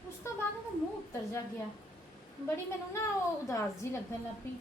ਉਸ ਤੋਂ ਬਾਅਦ ਉਹਦਾ ਮੂੰਹ ਉੱਤਰ ਜਾ ਗਿਆ। ਬੜੀ ਮੈਨੂੰ ਨਾ ਉਹ ਉਦਾਸ ਜੀ ਲੱਗਣ ਲੱਗ ਪਈ।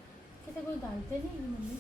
ਕਿਤੇ ਕੋਈ ਗੱਲ ਤੇ ਨਹੀਂ ਹੈਗੀ ਮੰਮੀ।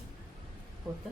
ਪੁੱਤ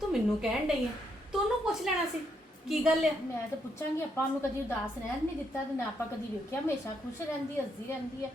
ਤੂੰ ਮੈਨੂੰ ਕਹਿਣ ਡਈ ਹੈ ਤੂੰ ਉਹਨੂੰ ਪੁੱਛ ਲੈਣਾ ਸੀ ਕੀ ਗੱਲ ਆ? ਮੈਂ ਤਾਂ ਪੁੱਛਾਂਗੀ ਆਪਾਂ ਨੂੰ ਕਦੀ ਉਦਾਸ ਰਹਿਣ ਨਹੀਂ ਦਿੱਤਾ ਤੇ ਨਾ ਆਪਾਂ ਕਦੀ ਵੇਖਿਆ ਹਮੇਸ਼ਾ ਖੁਸ਼ ਰਹਿੰਦੀ ਹੱਸਦੀ ਰਹਿੰਦੀ ਹੈ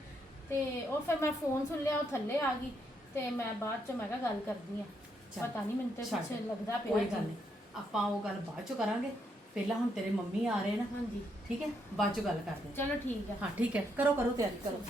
ਤੇ ਉਹ ਫਿਰ ਮੈਂ ਫੋਨ ਸੁਣ ਲਿਆ ਉਹ ਥੱਲੇ ਆ ਗਈ ਤੇ ਮੈਂ ਬਾਅਦ ਚ ਮੈਂ ਕਿਹਾ ਗੱਲ ਕਰਦੀ ਆ। ਚੱਲ, ਪਤਾ ਨਹੀਂ ਮੈਨੂੰ ਤੇ ਛੱਡ। ਕੁਛ ਲੱਗਦਾ ਪਿਆ ਕੋਈ। ਗੱਲ ਨਹੀਂ। ਆਪਾਂ ਉਹ ਗੱਲ ਬਾਅਦ ਚ ਕਰਾਂਗੇ। ਪਹਿਲਾਂ ਹੁਣ ਤੇਰੇ ਮੰਮੀ ਆ ਰਹੇ ਨਾ। ਹਾਂਜੀ। ਠੀਕ ਹੈ? ਬਾਅਦ ਚ ਗੱਲ ਕਰਦੇ ਚਲੋ ਠੀਕ ਹੈ ਹਾਂ ਠੀਕ ਹੈ। ਕਰੋ ਕਰੋ ਤਿਆਰੀ ਕਰੋ।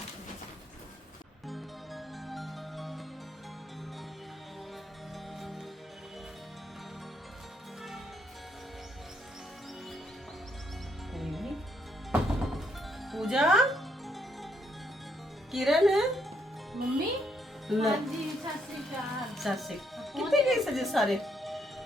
ਅਕਾਲ ਸਾਸੇ ਕਿੱਥੇ ਗਏ ਸਜੇ ਸਾਰੇ?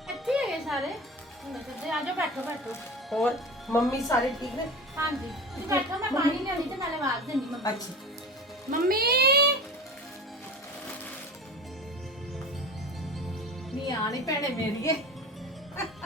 ਇੱਥੇ ਹੈਗੇ ਸਾਰੇ। ਹੁਣ ਤੇ ਆ ਜਾਓ ਬੈਠੋ ਬੈਠੋ। ਹੋਰ? ਮੰਮੀ ਸਾਰੇ ਠੀਕ ਨੇ? ਹਾਂਜੀ। ਤੁਸੀਂ ਬੈਠੋ ਮੈਂ ਪਾਣੀ ਲਿਆਉਣੀ ਤੇ ਨਾਲੇ ਆਵਾਜ਼ ਦੇਣੀ ਮੰਮੀ। ਅੱਛਾ। ਮੰਮੀ! ਨੀ ਆ ਨੀ ਭੈਣੇ ਮੇਰੀਏ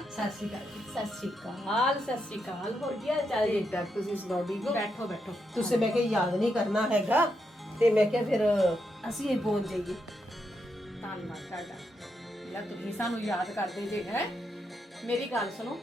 ਸਤਿ ਸ਼੍ਰੀ ਅਕਾਲ। ਸਤਿ ਸ੍ਰੀ ਹਾਲ ਸਤਿ ਸ਼੍ਰੀ ਅਕਾਲ। ਹੋਰ ਕੀ ਹਾਲ ਚਾਲ ਜੀ? ਠੀਕ ਠਾਕ ਤੁਸੀਂ ਸੁਣਾਓ ਠੀਕ ਹੋ? ਬੈਠੋ ਬੈਠੋ। ਤੁਸੀਂ ਮੈਂ ਕਿਹਾ ਯਾਦ ਨਹੀਂ ਕਰਨਾ ਹੈਗਾ ਤੇ ਮੈਂ ਕਿਹਾ ਫਿਰ ਅਸੀਂ ਇਹ ਪਹੁੰਚ ਜਾਈਏ। ਧੰਨਵਾਦ ਤੁਹਾਡਾ ਲੈ ਤੁਸੀਂ ਸਾਨੂੰ ਯਾਦ ਕਰਦੇ ਜੇ, ਹੈ? ਮੇਰੀ ਗੱਲ ਸੁਣੋ,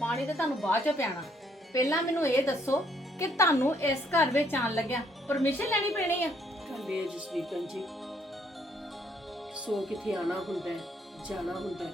ਪਾਣੀ ਤਾਂ ਤੁਹਾਨੂੰ ਬਾਅਦ ਚ ਪਿਆਣਾ ਪਹਿਲਾਂ ਮੈਨੂੰ ਇਹ ਦੱਸੋ ਕਿ ਤੁਹਾਨੂੰ ਇਸ ਘਰ ਵਿੱਚ ਆਣ ਲੱਗਿਆ ਪਰਮਿਸ਼ਨ ਲੈਣੀ ਪੈਣੀ ਆ? ਕਹਿੰਦੇ ਜਸਵੀਕਨ ਜੀ, ਸੋ ਕਿਥੇ ਆਣਾ ਹੁੰਦਾ ਹੈ, ਜਾਣਾ ਹੁੰਦਾ ਹੈ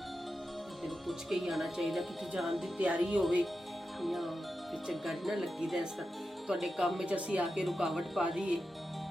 ਤੈਨੂੰ ਪੁੱਛ ਕੇ ਹੀ ਆਣਾ ਚਾਹੀਦਾ ਕਿਤੇ ਜਾਣ ਦੀ ਤਿਆਰੀ ਹੋਵੇ ਜਾਂ ਤੇ ਚੰਗਾ ਨਾ ਲੱਗੀ ਦਾ ਇਸ ਤਰ੍ਹਾਂ। ਤੁਹਾਡੇ ਕੰਮ ਵਿੱਚ ਅਸੀਂ ਆ ਕੇ ਰੁਕਾਵਟ ਪਾ ਦਈਏ।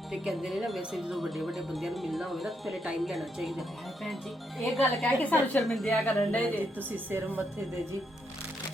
ਤੇ ਕਹਿੰਦੇ ਨੇ ਨਾ ਵੈਸੇ ਜਦੋਂ ਵੱਡੇ ਵੱਡੇ ਬੰਦਿਆਂ ਨੂੰ ਮਿਲਣਾ ਹੋਵੇ ਨਾ ਤਾਂ ਪਹਿਲੇ ਟਾਈਮ ਲੈਣਾ ਚਾਹੀਦਾ। ਹਾਏ ਭੈਣ ਜੀ ਇਹ ਗੱਲ ਕਹਿ ਕੇ ਸਾਨੂੰ ਸ਼ਰਮਿੰਦਿਆ ਕਰਨ ਦੇ ਜੇ। ਤੁਸੀਂ ਸਿਰ ਮੱਥੇ ਦੇ ਜੀ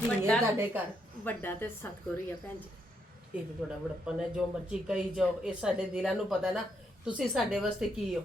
ਧੀਏ ਵੱਡਾ- ਤੁਹਾਡੇ ਘਰ। ਵੱਡਾ ਤੇ ਸਤਿਗੁਰੂ ਹੀ ਆ ਭੈਣ ਜੀ। ਇਹ ਵੀ ਤੁਹਾਡਾ ਬੜਪਨ ਹੈ ਜੋ ਮਰਜ਼ੀ ਕਹੀ ਜਾਓ ਇਹ ਸਾਡੇ ਦਿਲਾਂ ਨੂੰ ਪਤਾ ਨਾ ਤੁਸੀਂ ਸਾਡੇ ਵਾਸਤੇ ਕੀ ਹੋ।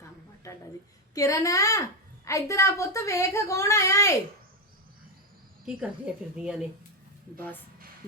ਧੰਨਵਾਦ ਤੁਹਾਡਾ ਜੀ। ਕਿਰਨ ਇੱਧਰ ਆ ਪੁੱਤ ਵੇਖ ਕੌਣ ਆਇਆ ਏ? ਕੀ ਕਰਦੀਆਂ ਫਿਰਦੀਆਂ ਨੇ? ਬਸ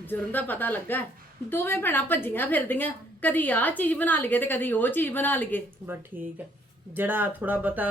ਜੁਰਮ ਦਾ ਪਤਾ ਲੱਗਾ। ਹੈ। ਦੋਵੇਂ ਭੈਣਾਂ ਭੱਜੀਆਂ ਫਿਰਦੀਆਂ। ਕਦੀ ਆਹ ਚੀਜ਼ ਬਣਾ ਲਈਏ ਤੇ ਕਦੀ ਉਹ ਚੀਜ਼ ਬਣਾ ਲਈਏ। ਬਸ ਠੀਕ ਹੈ। ਜਿਹੜਾ ਥੋੜਾ ਬਤਾ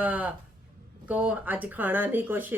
ਕਹੋ ਅੱਜ ਖਾਣਾ ਨਹੀਂ ਕੁਛ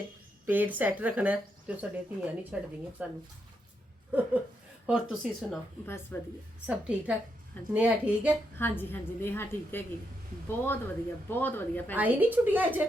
ਪੇਟ ਸੈੱਟ ਰੱਖਣਾ ਹੈ, ਤੇ ਉਹ ਸਾਡੇ ਧੀਆਂ ਨਹੀਂ ਛੱਡਦੀਆਂ ਸਾਨੂੰ। ਹੋਰ ਤੁਸੀਂ ਸੁਣਾਓ? ਬਸ ਵਧੀਆ। ਸਭ ਠੀਕ ਠਾਕ? ਨੇਹਾ ਠੀਕ ਹੈ? ਹਾਂਜੀ ਹਾਂਜੀ ਨੇਹਾ ਠੀਕ ਹੈਗੀ ਬਹੁਤ ਵਧੀਆ ਬਹੁਤ ਵਧੀਆ ਭੈਣ ਆਈ ਨਹੀਂ ਛੁੱਟੀਆਂ 'ਚ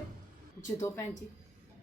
ਜਦੋਂ ਭੈਣ ਜੀ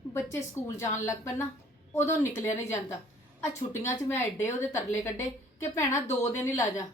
ਬੱਚੇ ਸਕੂਲ ਜਾਣ ਲੱਗ ਪਏ ਨਾ ਉਦੋਂ ਨਿਕਲਿਆ ਨਹੀਂ ਜਾਂਦਾ। ਆ ਛੁੱਟੀਆਂ 'ਚ ਮੈਂ ਐਡੇ ਉਹਦੇ ਤਰਲੇ ਕੱਢੇ ਕਿ ਭੈਣਾ ਦੋ ਦਿਨ ਹੀ ਲਾ ਜਾ।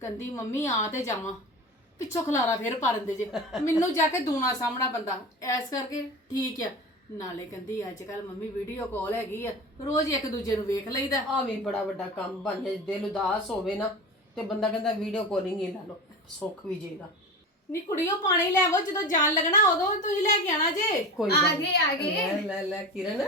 ਕਹਿੰਦੀ ਮੰਮੀ ਆ ਤੇ ਜਾਵਾਂ। ਪਿੱਛੋਂ ਖਲਾਰਾ ਫੇਰ ਪਾ ਦਿੰਦੇ ਜੇ। ਮੈਨੂੰ ਜਾ ਕੇ ਦੂਣਾ ਸਾਹਮਣਾ ਬੰਦਾ। ਐਸ ਕਰਕੇ ਠੀਕ ਆ। ਨਾਲੇ ਕਹਿੰਦੀ ਅੱਜ ਕੱਲ ਮੰਮੀ ਵੀਡੀਓ ਕਾਲ ਹੈਗੀ ਆ। ਰੋਜ਼ ਇੱਕ ਦੂਜੇ ਨੂੰ ਵੇਖ ਲਈਦਾ। ਆ ਵੀ ਬੜਾ ਵੱਡਾ ਕੰਮ ਬਣ ਗਿਆ। ਜੇ ਦਿਲ ਉਦਾਸ ਹੋਵੇ ਨਾ ਤੇ ਬੰਦਾ ਕਹਿੰਦਾ ਵੀਡੀਓ ਕਾਲਿੰਗ ਹੀ ਲਾ ਲਓ। ਸੁੱਖ ਵੀ ਜੇਗਾ ਨੀ ਕੁੜੀਓ ਪਾਣੀ ਲੈ ਆਵੋ। ਜਦੋਂ ਜਾਣ ਲੱਗਣਾ ਉਦੋਂ ਤੁਸੀਂ ਲੈ ਕੇ ਆਣਾ ਜੇ। ਕੋਈ ਆ ਗੱਲ ਗਏ ਆ ਗਏ। ਲੈ ਲੈ ਲੈ ਕਿਰਨ।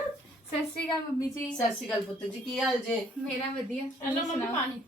ਸਤਿ ਸ੍ਰੀ ਅਕਾਲ ਮੰਮੀ ਜੀ। ਸਤਿ ਸ਼੍ਰੀ ਅਕਾਲ ਪੁੱਤ ਜੀ ਕੀ ਹਾਲ ਜੇ? ਮੇਰਾ ਵਧੀਆ ਹੈਲੋ ਮੰਮੀ ਪਾਣੀ।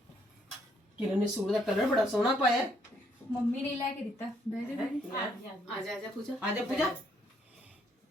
ਕਿਰਨ ਨੇ ਸੂਟ ਦਾ ਕਲਰ ਬੜਾ ਸੋਹਣਾ ਪਾਇਆ। ਹੈ। ਮੰਮੀ ਨੇ ਲੈ ਕੇ ਦਿੱਤਾ। ਬਹਿ ਜਾ ਬਹਿ ਜਾ। ਆ ਜਾ ਆ ਜਾ ਪੂਜਾ। ਆ ਜਾ ਪੂਜਾ।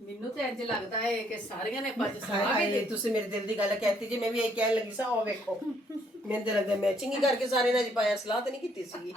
ਮੈਨੂੰ ਤੇ ਇੰਜ ਲੱਗਦਾ ਹੈ ਕਿ ਸਾਰੀਆਂ ਨੇ ਪੱਜ ਸਾਹ ਹਾਏ ਤੁਸੀਂ ਮੇਰੇ ਦਿਲ ਦੀ ਗੱਲ ਕਹਿਤੀ ਜੀ ਮੈਂ ਵੀ ਇਹ ਕਹਿਣ ਲੱਗੀ ਸਾਂ ਉਹ ਵੇਖੋ। ਮੈਨੂੰ ਤੇ ਲੱਗਦਾ ਮੈਚਿੰਗ ਹੀ ਕਰਕੇ ਸਾਰੇ ਨੇ ਅੱਜ ਪਾਇਆ ਸਲਾਹ ਤਾਂ ਨਹੀਂ ਕੀਤੀ ਸੀਗੀ।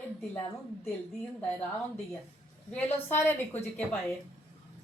ਇਹ ਦਿਲਾਂ ਨੂੰ ਦਿਲ ਦੀ ਹੁੰਦਾ ਹੈ, ਰਾਹ ਹੁੰਦੀ ਹੈ ਵੇਖ ਲੋ ਸਾਰੇ ਨਿੱਕੋ ਜਿੱਕੇ ਪਾਏ।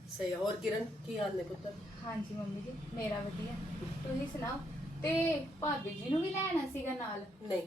ਸਹੀ। ਹੋਰ ਕਿਰਨ ਕੀ ਹਾਲ ਨੇ ਪੁੱਤਰ ਹਾਂਜੀ ਮੰਮੀ ਜੀ ਮੇਰਾ ਵਧੀਆ। ਤੁਸੀਂ ਸੁਣਾਓ? ਤੇ ਭਾਬੀ ਜੀ ਨੂੰ ਵੀ ਲੈਣਾ ਸੀਗਾ ਨਾਲ? ਨਹੀਂ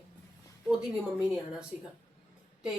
ਉਹਦੀ ਵੀ ਮੰਮੀ ਨੇ ਆਣਾ ਸੀਗਾ। ਤੇ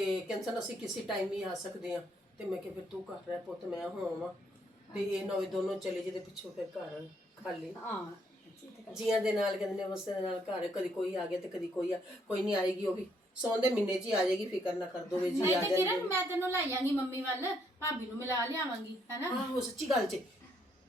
ਸਨ ਅਸੀਂ ਕਿਸੇ ਟਾਈਮ ਵੀ ਆ ਸਕਦੇ ਆ ਤੇ ਮੈਂ ਕਿਹਾ ਫਿਰ ਤੂੰ ਕਰ ਰਿਹਾ ਪੁੱਤ ਮੈਂ ਹੋਵਾਂ ਤੇ ਇਹ ਨਵੇਂ ਦੋਨੋਂ ਚਲੇ ਜਿਹਦੇ ਪਿੱਛੋਂ ਫਿਰ ਘਰ ਖਾਲੀ। ਹਾਂ। ਜੀਆਂ ਦੇ ਨਾਲ ਕਹਿੰਦੇ ਨੇ ਵਸੇ ਦੇ ਨਾਲ ਘਰ ਕਦੀ ਕੋਈ ਆ ਗਿਆ ਤੇ ਕਦੀ ਕੋਈ ਆ ਕੋਈ ਨਹੀਂ ਆਏਗੀ ਉਹ ਵੀ। ਸੌਣ ਦੇ ਮਹੀਨੇ 'ਚ ਹੀ ਆ ਜਾਏਗੀ ਫਿਕਰ ਨਾ ਕਰ ਦੋਵੇ ਜੀ ਆ ਤੇ ਜਾਣਗੇ। ਕਿਰਨ ਮੈਂ ਤੈਨੂੰ ਲੈ ਜਾਵਾਂਗੀ ਮੰਮੀ ਵੱਲ। ਭਾਬੀ ਨੂੰ ਮਿਲਾ ਲਿਆਵਾਂਗੀ ਹੈਨਾ ਆਹੋ ਸੱਚੀ ਗੱਲ 'ਚ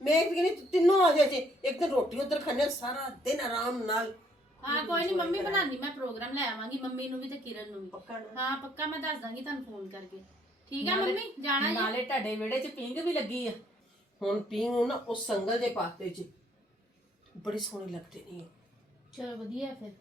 ਮੈਂ ਵੀ ਕਹਿੰਦੀ ਤਿੰਨੋਂ ਆ ਜਾਏ ਜੇ ਇੱਕ ਦਿਨ ਰੋਟੀ ਉੱਧਰ ਖਾਣੇ ਸਾਰਾ ਦਿਨ ਆਰਾਮ ਨਾਲ। ਹਾਂ ਕੋਈ ਨਹੀਂ ਮੰਮੀ ਬਣਾਉਂਦੀ ਮੈਂ ਪ੍ਰੋਗਰਾਮ ਲੈ ਆਵਾਂਗੀ ਮੰਮੀ ਨੂੰ ਵੀ ਤੇ ਕਿਰਨ ਨੂੰ ਵੀ। ਪੱਕਾ ਨਾ? ਹਾਂ ਪੱਕਾ ਮੈਂ ਦੱਸ ਦਾਂਗੀ ਤੁਹਾਨੂੰ ਫੋਨ ਕਰਕੇ। ਠੀਕ ਹੈ ਮੰਮੀ ਜਾਣਾ ਜੀ? ਨਾਲੇ ਤੁਹਾਡੇ ਵਿਹੜੇ 'ਚ ਪਿੰਗ ਵੀ ਲੱਗੀ ਆ। ਹੁਣ ਪੀਂਗ ਨੂੰ ਉਹ ਸੰਗਲ ਦੇ ਪਾਤੇ 'ਚ ਬੜੀ ਸੋਹਣੀ ਲੱਗਦੇ ਨਹੀਂ ਉਹ। ਚਲੋ ਵਧੀਆ ਫਿਰ।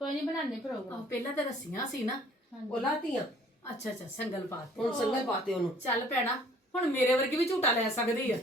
ਕੋਈ ਨਹੀਂ ਆਹ, ਪ੍ਰੋਗਰਾਮ। ਪਹਿਲਾਂ ਤੇ ਰੱਸੀਆਂ ਸੀ ਨਾ ਉਹ ਲਾਤੀਆਂ। ਅੱਛਾ ਅੱਛਾ ਸੰਗਲ ਪਾਤੇ ਹੁਣ ਸੰਗਲ ਪਾਤੇ ਉਹਨੂੰ। ਚੱਲ ਪੈਣਾ। ਹੁਣ ਮੇਰੇ ਵਰਗੀ ਵੀ ਝੂਟਾ ਲੈ ਸਕਦੀ ਆ।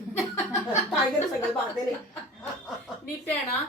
ਟਾਈਗਰ ਸੰਗਲ ਪਾਤੇ ਨੇ। ਨੀ ਭੈਣਾ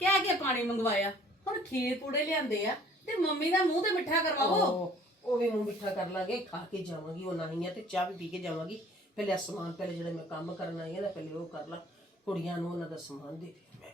ਕਹਿ ਕੇ ਪਾਣੀ ਮੰਗਵਾਇਆ। ਹੁਣ ਖੀਰ ਪੂੜੇ ਲਿਆਂਦੇ ਆ ਤੇ ਮੰਮੀ ਦਾ ਮੂੰਹ ਤੇ ਮਿੱਠਾ ਕਰਵਾਓ। ਉਹ ਉਹ ਵੀ ਮੂੰਹ ਮਿੱਠਾ ਕਰ ਲਾਂਗੇ ਖਾ ਕੇ ਜਾਵਾਂਗੀ ਉਹ ਨਹੀਂ ਆ ਤੇ ਚਾਹ ਵੀ ਪੀ ਕੇ ਜਾਵਾਂਗੀ। ਪਹਿਲੇ ਆਹ ਸਮਾਨ ਪਹਿਲੇ ਜਿਹੜੇ ਮੈਂ ਕੰਮ ਕਰਨ ਆਈ ਆ ਨਾ ਪਹਿਲੇ ਉਹ ਕਰ ਲਾ। ਕੁੜੀਆਂ ਨੂੰ ਉਹਨਾਂ ਦਾ ਸਮਾਨ ਦੇ ਦੇ ਮੈਂ।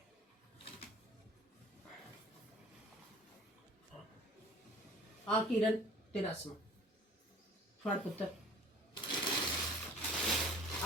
ਆ ਕਿਰਨ ਤੇਰਾ ਸਮਾਨ। ਫੜ ਪੁੱਤਰ।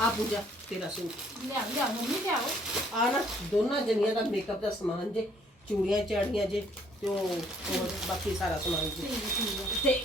ਆ ਪੂਜਾ ਤੇਰਾ ਸੂਟ। ਲਿਆਓ ਲਿਆਓ ਮੰਮੀ ਲਿਆਓ। ਆ ਨਾ ਦੋਨਾਂ ਜਣੀਆਂ ਦਾ ਮੇਕਅਪ ਦਾ ਸਮਾਨ ਜੇ ਚੂੜੀਆਂ ਚਾੜੀਆਂ ਜੇ ਤੇ ਉਹ ਹੋਰ ਬਾਕੀ ਸਾਰਾ ਸਮਾਨ ਜੇ। ਠੀਕ ਹੈ, ਠੀਕ ਹੈ। ਤੇ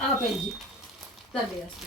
ਆ ਭੈਣ ਜੀ। ਤੁਹਾਡੇ ਵਾਸਤੇ।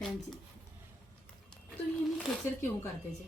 ਭੈਣ ਜੀ ਤੁਸੀਂ ਇੰਨੀ ਖੇਚਲ ਕਿਉਂ ਕਰਦੇ ਜੇ?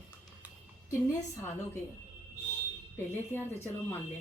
ਕਿੰਨੇ ਸਾਲ ਹੋ ਗਏ ਆ? ਪਹਿਲੇ ਤਿਉਹਾਰ ਤੇ ਚਲੋ ਮੰਨ ਲਿਆ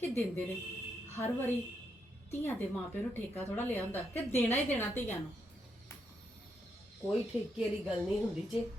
ਕਿ ਦਿੰਦੇ ਨੇ। ਹਰ ਵਾਰੀ ਧੀਆਂ ਦੇ ਮਾਪਿਆਂ ਨੂੰ ਠੇਕਾ ਥੋੜਾ ਲਿਆ ਹੁੰਦਾ ਕਿ ਦੇਣਾ ਹੀ ਦੇਣਾ ਧੀਆਂ ਨੂੰ। ਕੋਈ ਠੇਕੇ ਵਾਲੀ ਗੱਲ ਨਹੀਂ ਹੁੰਦੀ ਜੇ।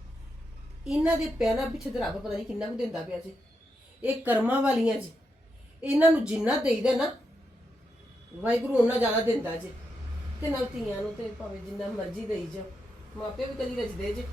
ਇਹਨਾਂ ਦੇ ਪੈਰਾਂ ਪਿੱਛੇ ਤੇ ਰੱਬ ਪਤਾ ਨਹੀਂ ਕਿੰਨਾ ਕੁ ਦਿੰਦਾ ਪਿਆ ਜੇ। ਇਹ ਕਰਮਾਂ ਵਾਲੀਆਂ ਜੀ। ਇਹਨਾਂ ਨੂੰ ਜਿੰਨਾ ਦੇਈਦਾ ਨਾ, ਵਾਹਿਗੁਰੂ ਉਹਨਾਂ ਜ਼ਿਆਦਾ ਦਿੰਦਾ ਜੇ। ਤੇ ਨਾਲ ਧੀਆਂ ਨੂੰ ਤੇ ਭਾਵੇਂ ਜਿੰਨਾ ਮਰਜ਼ੀ ਦੇਈ ਜਾ ਮਾਪੇ ਵੀ ਕਦੀ ਰਜਦੇ ਜੇ।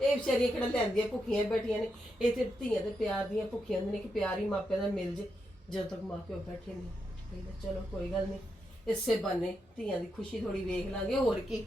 ਇਹ ਵਿਚਾਰੀਆਂ ਕਿਹੜਾ ਲੈਂਦੀਆਂ ਭੁੱਖੀਆਂ ਬੈਠੀਆਂ ਨੇ। ਇਹ ਤੇ ਧੀਆਂ ਦੇ ਪਿਆਰ ਦੀਆਂ ਭੁੱਖੀਆਂ ਹੁੰਦੀਆਂ ਨੇ ਕਿ ਪਿਆਰ ਹੀ ਮਾਪਿਆਂ ਦਾ ਮਿਲ ਜੇ, ਜਦੋਂ ਤੱਕ ਮਾਪਿਓ ਬੈਠੇ ਨੇ। ਕਹਿੰਦਾ ਚਲੋ ਕੋਈ ਗੱਲ ਨਹੀਂ। ਇਸੇ ਬਾਨੇ ਧੀਆਂ ਦੀ ਖੁਸ਼ੀ ਥੋੜੀ ਵੇਖ ਲਾਂਗੇ ਹੋਰ ਕੀ।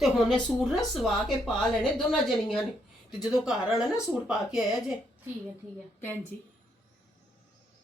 ਤੇ ਹੁਣ ਇਹ ਸੂਟ ਨਾ ਸਵਾ ਕੇ ਪਾ ਲੈਣੇ ਦੋਨਾਂ ਜਣੀਆਂ ਨੇ। ਤੇ ਜਦੋਂ ਘਰ ਆਣਾ ਨਾ ਸੂਟ ਪਾ ਕੇ ਆਇਆ ਜੇ। ਠੀਕ ਹੈ ਠੀਕ ਹੈ। ਭੈਣ ਜੀ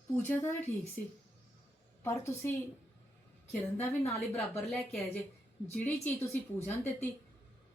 ਪੂਜਾ ਦਾ ਤਾਂ ਠੀਕ ਸੀ ਪਰ ਤੁਸੀਂ ਕਿਰਨ ਦਾ ਵੀ ਨਾਲ ਹੀ ਬਰਾਬਰ ਲੈ ਕੇ ਆਏ ਜੇ। ਜਿਹੜੀ ਚੀਜ਼ ਤੁਸੀਂ ਪੂਜਾ ਨੂੰ ਦਿੱਤੀ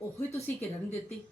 ਉਹੀ ਤੁਸੀਂ ਕਿਰਨ ਨੂੰ ਦਿੱਤੀ।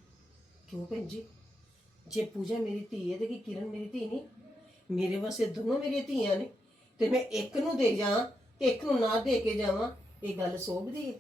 ਕਿਉਂ ਭੈਣ ਜੀ? ਜੇ ਪੂਜਾ ਮੇਰੀ ਧੀ ਹੈ ਤੇ ਕੀ ਕਿਰਨ ਮੇਰੀ ਧੀ ਨਹੀਂ? ਮੇਰੇ ਵਾਸਤੇ ਦੋਨੋਂ ਮੇਰੀਆਂ ਧੀਆਂ ਨੇ। ਤੇ ਮੈਂ ਇੱਕ ਨੂੰ ਦੇ ਜਾ ਇੱਕ ਨੂੰ ਨਾ ਦੇ ਕੇ ਜਾਵਾਂ ਇਹ ਗੱਲ ਸੋਭਦੀ ਹੈ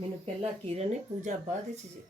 ਮੈਨੂੰ ਪਹਿਲਾਂ ਕਿਰਨ ਨੇ ਪੂਜਾ ਬਾਅਦ ਵਿੱਚ ਜੇ।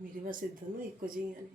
ਮੇਰੇ ਵਾਸਤੇ ਦੋਨੋਂ ਇੱਕੋ ਜਿਹੀਆਂ ਨੇ।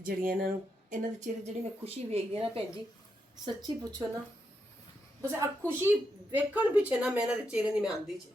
ਜਿਹੜੀਆਂ ਇਹਨਾਂ ਨੂੰ ਇਹਨਾਂ ਦੇ ਚਿਹਰੇ ਜਿਹੜੀ ਮੈਂ ਖੁਸ਼ੀ ਵੇਖਦੀ ਹਾਂ ਨਾ ਭੈਣ ਜੀ ਸੱਚੀ ਪੁੱਛੋ ਨਾ। ਬਸ ਆ ਖੁਸ਼ੀ ਵੇਖਣ ਪਿੱਛੇ ਨਾ ਮੈਂ ਇਹਨਾਂ ਦੇ ਚਿਹਰੇ ਦੀ ਮੈਂ ਆਂਦੀ ਚ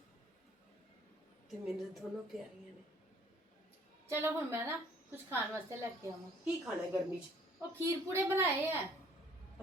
ਤੇ ਮੈਨੂੰ ਦੋਨੋਂ ਪਿਆਰੀਆਂ ਨੇ। ਚਲੋ ਹੁਣ ਮੈਂ ਨਾ ਕੁਝ ਖਾਣ ਵਾਸਤੇ ਲੈ ਕੇ ਆਵਾਂ। ਕੀ ਖਾਣਾ ਗਰਮੀ 'ਚ? ਉਹ ਖੀਰ ਪੂੜੇ ਬਣਾਏ ਆ।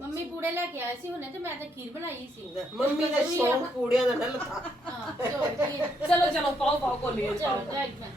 ਮੰਮੀ ਪੂੜੇ ਲੈ ਕੇ ਆਏ ਸੀ ਹੁਣੇ ਤੇ ਮੈਂ ਤਾਂ ਖੀਰ ਬਣਾਈ ਸੀ। ਮੰਮੀ ਦਾ ਸ਼ੌਂਕ ਪੂੜਿਆਂ ਦਾ ਨਾ ਲੱਥਾ ਹਾਂ ਹੈ। ਚਲੋ ਚਲੋ ਪਾਓ ਪਾਓ ਕੋਲੀ ਚਲੋ ਜਾਈ ਮੈਂ।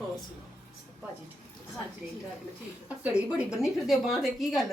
ਹੋਰ ਸੁਣਾਓ ਭਾਜੀ ਠੀਕ ਠੀਕ ਹੈ ਠੀਕ ਆ। ਘੜੀ ਬੜੀ ਬੰਨੀ ਫਿਰਦੇ ਬਾਹ ਤੇ ਕੀ ਗੱਲ?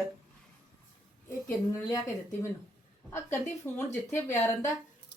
ਇਹ ਕਿਰਨ ਨੇ ਲਿਆ ਕੇ ਦਿੱਤੀ ਮੈਨੂੰ। ਆ ਕਦੀ ਫੋਨ ਜਿੱਥੇ ਪਿਆ ਰਹਿੰਦਾ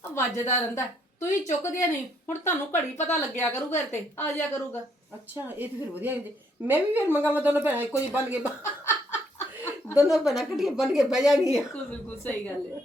ਆ ਵੱਜਦਾ ਰਹਿੰਦਾ। ਤੁਸੀਂ ਚੁੱਕਦੇ ਨਹੀਂ। ਹੁਣ ਤੁਹਾਨੂੰ ਘੜੀ ਪਤਾ ਲੱਗਿਆ ਕਰੂਗਾ ਇਹ ਤੇ ਆ ਜਾ ਕਰੂਗਾ। ਅੱਛਾ ਇਹ ਤੇ ਫਿਰ ਵਧੀਆ ਜੀ ਮੈਂ ਵੀ ਫਿਰ ਮੰਗਾਵਾਂ ਦੋਨੋਂ ਭੈਣਾਂ ਇੱਕੋ ਜਿਹੀ ਬਣ ਕੇ ਦੋਨੋਂ ਭੈਣਾਂ ਇਕੱਠੀਆਂ ਬਣ ਕੇ ਬਹਿ ਜਾਣਗੀਆਂ। ਬਿਲਕੁਲ ਬਿਲਕੁਲ ਸਹੀ ਗੱਲ ਹੈ।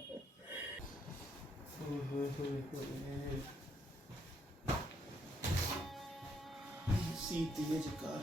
ਸੀਤੀ ਵਿੱਚ ਕਰ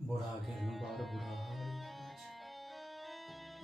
ਬੜਾ ਕੇ ਨੂੰ ਬਾਹਰ ਬੁਰਾ ਹਾਲ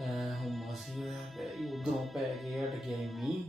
ਐ ਹੁਮਾ ਸੀ ਹੋਇਆ ਪਿਆ ਉਧਰੋਂ ਪੈ ਕੇ ਹਟ ਗਿਆ ਮੀਂਹ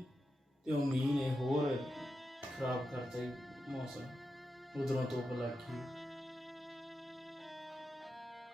ਤੇ ਉਹ ਮੀਂਹ ਨੇ ਹੋਰ ਖਰਾਬ ਕਰਤਾ ਈ ਮੌਸਮ। ਉਧਰੋਂ ਧੁੱਪ ਲੱਗ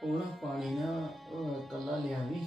ਉਹ ਨਾ ਪਾਣੀ ਨਾ ਉਹ ਕੱਲਾ ਲਿਆਵੀਂ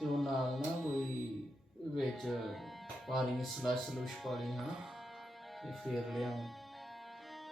ਤੇ ਉਹ ਨਾਲ ਨਾ ਕੋਈ ਵਿੱਚ ਪਾਣੀ ਸਲਸ਼ ਸਲੂਸ਼ ਪਾਣੀ ਹਨਾ ਤੇ ਫੇਰ ਲਿਆਵਾਂ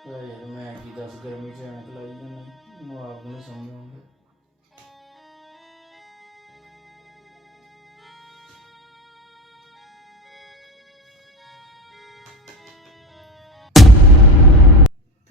ਤੇ ਯਾਰ ਮੈਂ ਕੀ ਦੱਸ, ਗਰਮੀ ਚ ਐਨਕ ਲਾਈ ਜਾਂਦਾ, ਮੈਨੂੰ ਆਪ ਨੂੰ ਸਮਝ ਆਉਂਦਾ।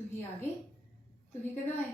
ਤੁਸੀਂ ਆ ਗਏ? ਤੁਸੀਂ ਕਦੋਂ ਆਏ?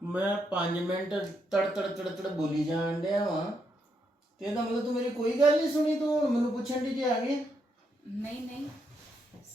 ਮੈਂ 5 ਮਿੰਟ ਤੜ ਤੜ ਤੜ ਤੜ ਬੋਲੀ ਜਾਣ ਡਿਆ ਵਾਂ। ਤੇ ਇਹਦਾ ਮਤਲਬ ਤੂੰ ਮੇਰੀ ਕੋਈ ਗੱਲ ਨਹੀਂ ਸੁਣੀ ਤੂੰ ਹੁਣ ਮੈਨੂੰ ਪੁੱਛਣ ਦੀ ਜੇ ਆ ਗਈ ਨਹੀਂ ਨਹੀਂ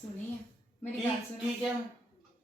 ਸੁਣੀ ਹੈ ਮੇਰੀ ਕੀ ਗੱਲ ਕੀ ਸੁਣੋ ਕਿਹਾ? ਮੈਂ?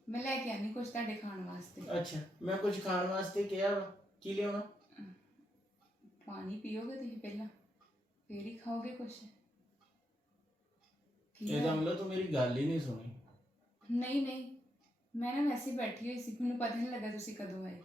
ਮੈਂ ਲੈ ਕੇ ਆਨੀ ਕੁਝ ਤੁਹਾਡੇ ਖਾਣ ਵਾਸਤੇ। ਅੱਛਾ ਮੈਂ ਕੁਝ ਖਾਣ ਵਾਸਤੇ ਕਿਹਾ ਵਾ। ਕੀ ਲਿਆਉਣਾ? ਪਾਣੀ ਪੀਓਗੇ ਤੁਸੀਂ ਪਹਿਲਾਂ? ਫੇਰ ਹੀ ਖਾਓਗੇ ਕੁਝ ਇਹਦਾ ਮਤਲਬ ਤੂੰ ਮੇਰੀ ਗੱਲ ਹੀ ਨਹੀਂ ਸੁਣੀ। ਨਹੀਂ ਨਹੀਂ। ਮੈਂ ਨਾ ਵੈਸੇ ਹੀ ਬੈਠੀ ਹੋਈ ਸੀ ਮੈਨੂੰ ਪਤਾ ਨਹੀਂ ਲੱਗਾ ਤੁਸੀਂ ਕਦੋਂ ਆਏ।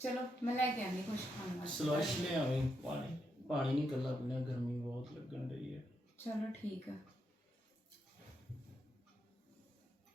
ਚਲੋ ਮੈਂ ਲੈ ਕੇ ਆਨੀ ਕੁਝ ਖਾਣ ਵਾਸਤੇ। ਸਲਸ਼ ਲਿਆਵੇਂ ਪਾਣੀ ਪਾਣੀ ਨਹੀਂ ਕੱਲਾ ਪੀਣਾ ਗਰਮੀ ਬਹੁਤ ਲੱਗਣ ਰਹੀ ਹੈ। ਚਲੋ ਠੀਕ ਆ।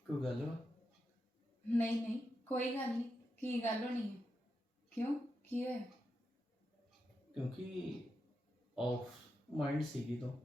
ਕੋਈ ਗੱਲ ਵਾ? ਨਹੀਂ ਨਹੀਂ ਕੋਈ ਗੱਲ ਨਹੀਂ। ਕੀ ਗੱਲ ਹੋਣੀ ਹੈ? ਕਿਉਂ? ਕੀ ਹੋਇਆ? ਕਿਉਂਕਿ ਆਫ ਮਾਈਂਡ ਸੀਗੀ ਤੂੰ।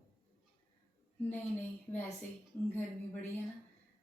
ਨਹੀਂ ਨਹੀਂ ਵੈਸੇ ਹੀ ਗਰਮੀ ਬੜੀ ਹੈ ਨਾ।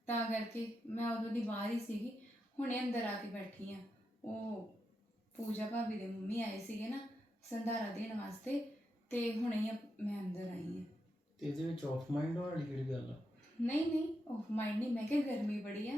ਤਾਂ ਕਰਕੇ ਮੈਂ ਉਦੋਂ ਦੀ ਬਾਹਰ ਹੀ ਸੀਗੀ ਹੁਣੇ ਅੰਦਰ ਆ ਕੇ ਬੈਠੀ ਆ। ਉਹ ਪੂਜਾ ਭਾਬੀ ਦੇ ਮੰਮੀ ਆਏ ਸੀਗੇ ਨਾ ਸੰਧਾਰਾ ਦੇਣ ਵਾਸਤੇ ਤੇ ਹੁਣੇ ਹੀ ਮੈਂ ਅੰਦਰ ਆਈ ਤੇ ਇਹਦੇ ਵਿੱਚ ਆਫ ਮਾਈਂਡ ਵਾਲੀ ਕਿਹੜੀ ਗੱਲ ਆ? ਨਹੀਂ ਨਹੀਂ ਆਫ ਮਾਈਂਡ ਨਹੀਂ ਮੈਂ ਕਿਹਾ ਗਰਮੀ ਬੜੀ ਆ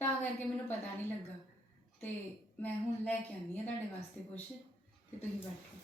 ਤਾਂ ਕਰਕੇ ਮੈਨੂੰ ਪਤਾ ਨਹੀਂ ਲੱਗਾ। ਤੇ ਮੈਂ ਹੁਣ ਲੈ ਕੇ ਆਉਂਦੀ ਆ ਤੁਹਾਡੇ ਵਾਸਤੇ ਕੁਛ ਤੇ ਤੁਸੀਂ ਬੈਠੋ।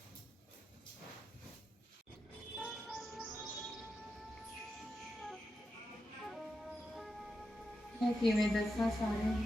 ਮੈਂ ਕਿਵੇਂ ਦੱਸਾਂ ਸਾਰਿਆਂ ਨੂੰ?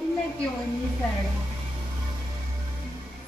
ਇੰਨਾ ਕਿਉਂ ਨਹੀਂ ਸੈਡ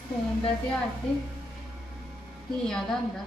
ਫੋਨ ਦਾ ਤਿਉਹਾਰ ਤੇ ਧੀਆਂ ਦਾ ਹੁੰਦਾ,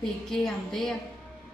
ਪੇਕੇ ਆਉਂਦੇ ਆ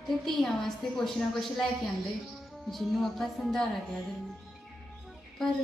ਤੇ ਧੀਆਂ ਵਾਸਤੇ ਕੁਛ ਨਾ ਕੁਛ ਲੈ ਕੇ ਆਉਂਦੇ, ਜਿਹਨੂੰ ਆਪਾਂ ਸੰਧਾਰਾ ਕਹਿ ਦਿੰਦੇ। ਪਰ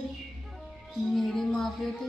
ਮੇਰੇ ਮਾਪਿਓ ਤੇ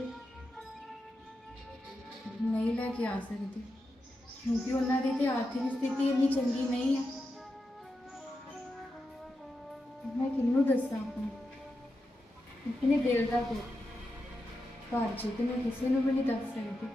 ਨਹੀਂ ਲੈ ਕੇ ਆ ਸਕਦੇ, ਕਿਉਂਕਿ ਉਹਨਾਂ ਦੀ ਤੇ ਆਰਥਿਕ ਸਥਿਤੀ ਇੰਨੀ ਚੰਗੀ ਨਹੀਂ ਹੈ ਮੈਂ ਕਿਹਨੂੰ ਦੱਸਾਂ ਆਪਣੀ? ਆਪਣੇ ਦਿਲ ਦਾ ਤੇ ਘਰ ਚ ਤੇ ਮੈਂ ਕਿਸੇ ਨੂੰ ਵੀ ਨਹੀਂ ਦੱਸ ਸਕਦੀ।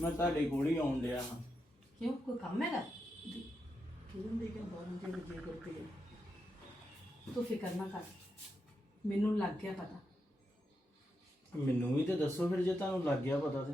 ਮੈਂ ਤੁਹਾਡੇ ਕੋਲ ਹੀ ਆਉਣ ਡਿਆ ਹਾਂ। ਕਿਉਂ? ਕੋਈ ਕੰਮ ਹੈਗਾ? ਕਿਉਂ ਦੇ ਕੇ ਬਾਹਰ ਦੇ ਜੇ ਕਰਦੇ ਆ? ਤੂੰ ਫਿਕਰ ਨਾ ਕਰ। ਮੈਨੂੰ ਲੱਗ ਗਿਆ ਪਤਾ। ਮੈਨੂੰ ਵੀ ਤੇ ਦੱਸੋ ਫਿਰ ਜੇ ਤੁਹਾਨੂੰ ਲੱਗ ਗਿਆ ਪਤਾ ਤੇ।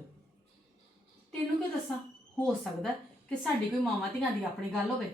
ਤੈਨੂੰ ਕੀ ਦੱਸਾਂ? ਹੋ ਸਕਦਾ ਕਿ ਸਾਡੀ ਕੋਈ ਮਾਵਾਂ ਧੀਆਂ ਦੀ ਆਪਣੀ ਗੱਲ ਹੋਵੇ।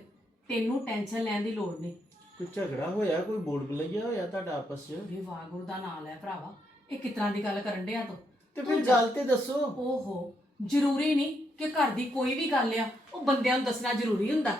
ਤੈਨੂੰ ਟੈਨਸ਼ਨ ਲੈਣ ਦੀ ਲੋੜ ਨਹੀਂ। ਕੋਈ ਝਗੜਾ ਹੋਇਆ ਕੋਈ ਬੋਲ ਬਲਈਆ ਹੋਇਆ ਤੁਹਾਡਾ ਆਪਸ 'ਚ? ਵੀ ਵਾਗੁਰ ਦਾ ਨਾਂ ਲੈ ਭਰਾਵਾ। ਇਹ ਕਿਸ ਤਰ੍ਹਾਂ ਦੀ ਗੱਲ ਕਰਨ ਡਿਆ ਤੂੰ? ਤੇ ਫਿਰ ਗੱਲ ਤੇ ਦੱਸੋ। ਓਹੋ ਜ਼ਰੂਰੀ ਨਹੀਂ ਕਿ ਘਰ ਦੀ ਕੋਈ ਵੀ ਗੱਲ ਆ ਉਹ ਬੰਦਿਆਂ ਨੂੰ ਦੱਸਣਾ ਜ਼ਰੂਰੀ ਹੁੰਦਾ।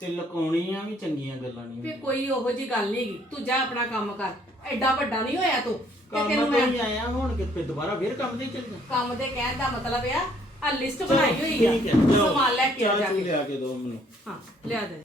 ਤੇ ਲਕਾਉਣੀਆਂ ਵੀ ਚੰਗੀਆਂ ਗੱਲਾਂ ਨਹੀਂ ਵੀ ਹੁੰਦੀਆਂ। ਕੋਈ ਉਹੋ ਜੀ ਗੱਲ ਨਹੀਂਗੀ ਤੂੰ ਜਾ ਆਪਣਾ ਕੰਮ ਕਰ। ਐਡਾ ਵੱਡਾ ਨਹੀਂ ਹੋਇਆ ਤੂੰ? ਤੇ ਕੰਮ ਤੈਨੂੰ ਤੇ ਮੈਂ ਹੀ ਆਇਆ ਹੁਣ ਕਿ ਫਿਰ ਦੁਬਾਰਾ ਫੇਰ ਕੰਮ ਤੇ ਹੀ ਚੱਲ ਜਾ ਕੰਮ ਦੇ ਕਹਿਣ ਦਾ ਮਤਲਬ ਆ ਆ ਲਿਸਟ ਬਣਾਈ ਹੋਈ ਆ। ਠੀਕ ਹੈ ਜਾਓ। ਸਮਾਨ ਲੈ ਕੇ ਆ ਚਾਹ ਜਾ ਚੂਹ ਕੇ। ਲਿਆ ਕੇ ਦੋ ਮੈਨੂੰ। ਹਾਂ ਲਿਆ ਦੇ।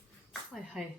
ਹਾਏ ਹਾਏ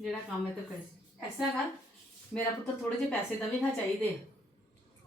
ਜਿਹੜਾ ਕੰਮ ਹੈ ਤੇ ਕਰ ਐਸਾ ਕਰ ਮੇਰਾ ਪੁੱਤ ਥੋੜੇ ਜਿਹੇ ਪੈਸੇ ਤਾਂ ਵੀ ਨਾ ਚਾਹੀਦੇ ਆ।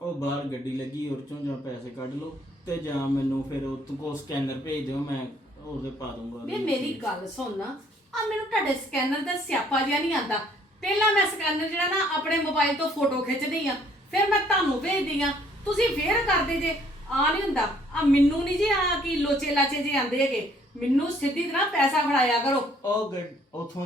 ਉਹ ਬਾਹਰ ਗੱਡੀ ਲੱਗੀ ਉਹ ਚੋਂ ਜਾਂ ਪੈਸੇ ਕੱਢ ਲਓ ਤੇ ਜਾਂ ਮੈਨੂੰ ਫਿਰ ਉਹ ਤੋਂ ਕੋ ਸਕੈਨਰ ਭੇਜ ਦਿਓ ਮੈਂ ਉਹਦੇ ਪਾ ਦੂੰਗਾ। ਵੀ ਮੇਰੀ ਗੱਲ ਸੁਣ ਨਾ ਆ ਮੈਨੂੰ ਤੁਹਾਡੇ ਸਕੈਨਰ ਦਾ ਸਿਆਪਾ ਜਿਹਾ ਨਹੀਂ ਆਂਦਾ ਪਹਿਲਾਂ ਮੈਂ ਸਕੈਨਰ ਜਿਹੜਾ ਨਾ ਆਪਣੇ ਮੋਬਾਈਲ ਤੋਂ ਫੋਟੋ ਖਿੱਚਦੀ ਆ ਫਿਰ ਮੈਂ ਤੁਹਾਨੂੰ ਭੇਜਦੀ ਆ ਤੁਸੀਂ ਫੇਰ ਕਰਦੇ ਜੇ ਆ ਨਹੀਂ ਹੁੰਦਾ। ਆ ਮੈਨੂੰ ਨਹੀਂ ਜੀ ਆ ਕੀ ਲੋਚੇ ਲਾਚੇ ਜੇ ਆਂਦੇ ਹੈਗੇ। ਮੈਨੂੰ ਸਿੱਧੀ ਤਰ੍ਹਾਂ ਪੈਸਾ ਫੜਾਇਆ ਕਰੋ। ਉਹ ਗੱਡ ਉਥੋਂ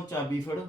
ਚਾਬੀ ਫੜੋ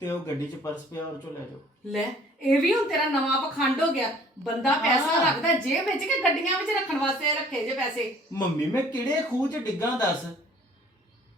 ਤੇ ਉਹ ਗੱਡੀ 'ਚ ਪਰਸ ਪਿਆ ਉਹ ਚੋਂ ਲੈ ਜਾਓ। ਲੈ ਇਹ ਵੀ ਹੁਣ ਤੇਰਾ ਨਵਾਂ ਪਖੰਡ ਹੋ ਗਿਆ। ਬੰਦਾ ਪੈਸਾ ਹਾਂ। ਰੱਖਦਾ ਜੇਬ ਵਿੱਚ ਕਿ ਗੱਡੀਆਂ ਵਿੱਚ ਰੱਖਣ ਵਾਸਤੇ ਰੱਖੇ ਜੇ ਪੈਸੇ? ਮੰਮੀ ਮੈਂ ਕਿਹੜੇ ਖੂਹ 'ਚ ਡਿੱਗਾਂ ਦੱਸ?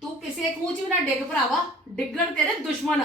ਤੂੰ ਕਿਸੇ ਖੂਹ 'ਚ ਵੀ ਨਾ ਡਿੱਗ ਭਰਾਵਾ। ਡਿੱਗਣ ਤੇਰੇ ਦੁਸ਼ਮਣ।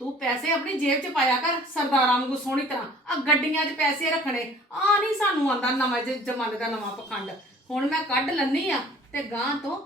ਤੂੰ ਪੈਸੇ ਆਪਣੀ ਜੇਬ 'ਚ ਪਾਇਆ ਕਰ ਸਰਦਾਰਾਂ ਵਾਂਗੂ ਸੋਹਣੀ ਤਰ੍ਹਾਂ। ਆ ਗੱਡੀਆਂ 'ਚ ਪੈਸੇ ਰੱਖਣੇ ਆ ਨਹੀਂ ਸਾਨੂੰ ਆਂਦਾ ਨਵਾਂ ਜ਼ਮਾਨੇ ਦਾ ਨਵਾਂ ਪਖੰਡ। ਹੁਣ ਮੈਂ ਕੱਢ ਲੰਨੀ ਆ ਤੇ ਗਾਂ ਤੋਂ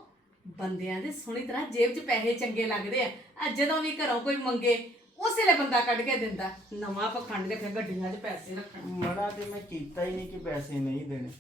ਬੰਦਿਆਂ ਦੇ ਸੋਹਣੀ ਤਰ੍ਹਾਂ ਜੇਬ 'ਚ ਪੈਸੇ ਚੰਗੇ ਲੱਗਦੇ ਆ। ਆ ਜਦੋਂ ਵੀ ਘਰੋਂ ਕੋਈ ਮੰਗੇ ਉਸੇ ਵੇਲੇ ਬੰਦਾ ਕੱਢ ਕੇ ਦਿੰਦਾ। ਨਵਾਂ ਪਖੰਡ ਰੱਖੇ ਗੱਡੀਆਂ 'ਚ ਪੈਸੇ ਰੱਖਣ। ਮੜਾ ਤੇ ਮੈਂ ਕੀਤਾ ਹੀ ਨਹੀਂ ਕਿ ਪੈਸੇ ਨਹੀਂ ਦੇਣੇ।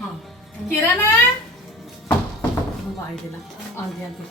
ਹਾਂ। ਕਿਰਨ! ਮੋਬਾਈਲ ਦੇ ਨਾਲ ਆਂਦੇ ਆਂਦੇ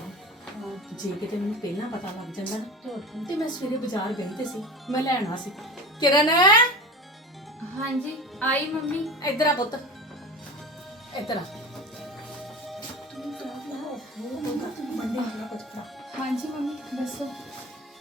ਜੇ ਕਿਤੇ ਮੈਨੂੰ ਪਹਿਲਾਂ ਪਤਾ ਲੱਗ ਜਾਂਦਾ ਨਾ ਤੇ ਮੈਂ ਸਵੇਰੇ ਬਾਜ਼ਾਰ ਗਈ ਤੇ ਸੀ ਮੈਂ ਲੈਣਾ ਸੀ। ਕਿਰਨ! ਹਾਂਜੀ ਆਈ ਮੰਮੀ। ਇੱਧਰ ਆ ਪੁੱਤ। ਇੱਧਰ ਆ। ਹਾਂਜੀ ਮੰਮੀ ਦੱਸੋ।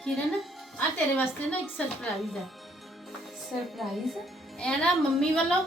ਕਿਰਨ ਆ ਤੇਰੇ ਵਾਸਤੇ ਨਾ ਇੱਕ ਸਰਪ੍ਰਾਈਜ਼ ਹੈ ਸਰਪ੍ਰਾਈਜ਼ ਇਹ ਨਾ ਮੰਮੀ ਵੱਲੋਂ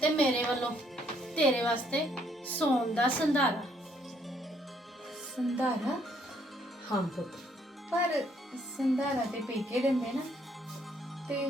ਤੇ ਮੇਰੇ ਵੱਲੋਂ ਤੇਰੇ ਵਾਸਤੇ ਸੋਨ ਦਾ ਸੰਧਾਰਾ। ਸੰਧਾਰਾ? ਹਾਂ ਪੁੱਤ। ਪਰ ਸੰਧਾਰਾ ਤੇ ਪੀਕੇ ਦਿੰਦੇ ਨਾ ਤੇ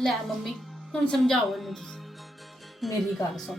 ਲੈ ਮੰਮੀ ਹੁਣ ਸਮਝਾਓ ਇਹਨੂੰ ਤੁਸੀਂ। ਮੇਰੀ ਗੱਲ ਸੁਣ।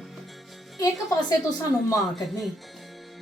ਇੱਕ ਪਾਸੇ ਤੂੰ ਸਾਨੂੰ ਮਾਂ ਕਰਨੀ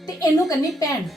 ਤੇ ਇਹਨੂੰ ਕਰਨੀ ਭੈਣ।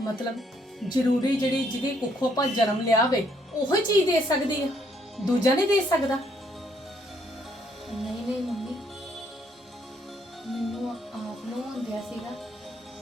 ਮਤਲਬ ਜ਼ਰੂਰੀ ਜਿਹੜੀ ਜਿਹਦੀ ਕੁੱਖੋਂ ਆਪਾਂ ਜਨਮ ਲਿਆ ਵੇ ਉਹੋ ਹੀ ਚੀਜ਼ ਦੇ ਸਕਦੀ ਹੈ ਦੂਜਾ ਨਹੀਂ ਦੇ ਸਕਦਾ। ਨਹੀਂ ਨਹੀਂ ਨੂੰ ਹੁੰਦਿਆ ਸੀਗਾ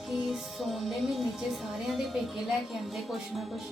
ਕਿ ਸੌਣ ਦੇ ਮਹੀਨੇ 'ਚ ਸਾਰਿਆਂ ਦੇ ਪੇਕੇ ਲੈ ਕੇ ਆਉਂਦੇ ਕੁਛ ਨਾ ਕੁਛ।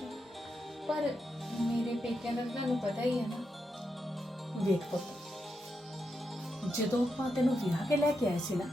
ਪਰ ਮੇਰੇ ਪੇਕਿਆਂ ਦਾ ਤਾਂ ਤੁਹਾਨੂੰ ਪਤਾ ਹੀ ਹੈ ਨਾ। ਵੇਖ ਪੁੱਤ, ਜਦੋਂ ਆਪਾਂ ਤੈਨੂੰ ਵਿਆਹ ਕੇ ਲੈ ਕੇ ਆਏ ਸੀ ਨਾ,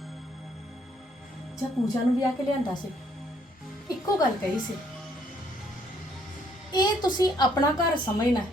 ਜਾਂ ਪੂਜਾ ਨੂੰ ਵਿਆਹ ਕੇ ਲਿਆਂਦਾ ਸੀ, ਇੱਕੋ ਗੱਲ ਕਹੀ ਸੀ। ਇਹ ਤੁਸੀਂ ਆਪਣਾ ਘਰ ਸਮਝਣਾ ਹੈ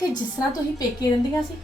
ਕਿ ਜਿਸ ਤਰ੍ਹਾਂ ਤੁਸੀਂ ਪੇਕੇ ਰਹਿੰਦੀਆਂ ਸੀ,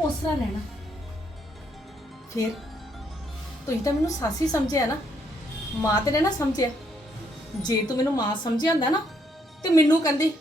ਉਸ ਤਰ੍ਹਾਂ ਰਹਿਣਾ। ਫਿਰ ਤੁਸੀਂ ਤਾਂ ਮੈਨੂੰ ਸੱਸ ਹੀ ਸਮਝਿਆ ਨਾ। ਮਾਂ ਤੇ ਨੇ ਨਾ ਸਮਝਿਆ। ਜੇ ਤੂੰ ਮੈਨੂੰ ਮਾਂ ਸਮਝਿਆ ਹੁੰਦਾ ਨਾ, ਤੇ ਮੈਨੂੰ ਕਹਿੰਦੀ,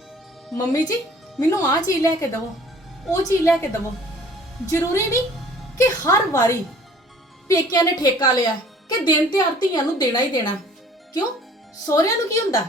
ਮੰਮੀ ਜੀ, ਮੈਨੂੰ ਆਹ ਚੀਜ਼ ਲੈ ਕੇ ਦਵੋ, ਉਹ ਚੀਜ਼ ਲੈ ਕੇ ਦਵੋ। ਜ਼ਰੂਰੀ ਨਹੀਂ ਕਿ ਹਰ ਵਾਰੀ ਪੇਕਿਆਂ ਨੇ ਠੇਕਾ ਲਿਆ ਕਿ ਦਿਨ ਤਿਉਹਾਰ ਧੀਆਂ ਨੂੰ ਦੇਣਾ ਹੀ ਦੇਣਾ। ਕਿਉਂ? ਸਹੁਰਿਆਂ ਨੂੰ ਕੀ ਹੁੰਦਾ?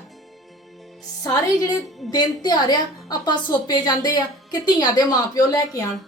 ਸਾਰੇ ਜਿਹੜੇ ਦਿਨ ਤਿਉਹਾਰ ਆ, ਆਪਾਂ ਸੋਪੇ ਜਾਂਦੇ ਆ ਕਿ ਧੀਆਂ ਦੇ ਮਾਪਿਓ ਲੈ ਕੇ ਆਣ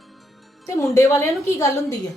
ਤੇ ਮੁੰਡੇ ਵਾਲਿਆਂ ਨੂੰ ਕੀ ਗੱਲ ਹੁੰਦੀ ਹੈ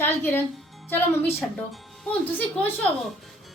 ਚੱਲ ਕਿਰਨ ਚਲੋ ਮੰਮੀ ਛੱਡੋ। ਹੁਣ ਤੁਸੀਂ ਖੁਸ਼ ਹੋਵੋ।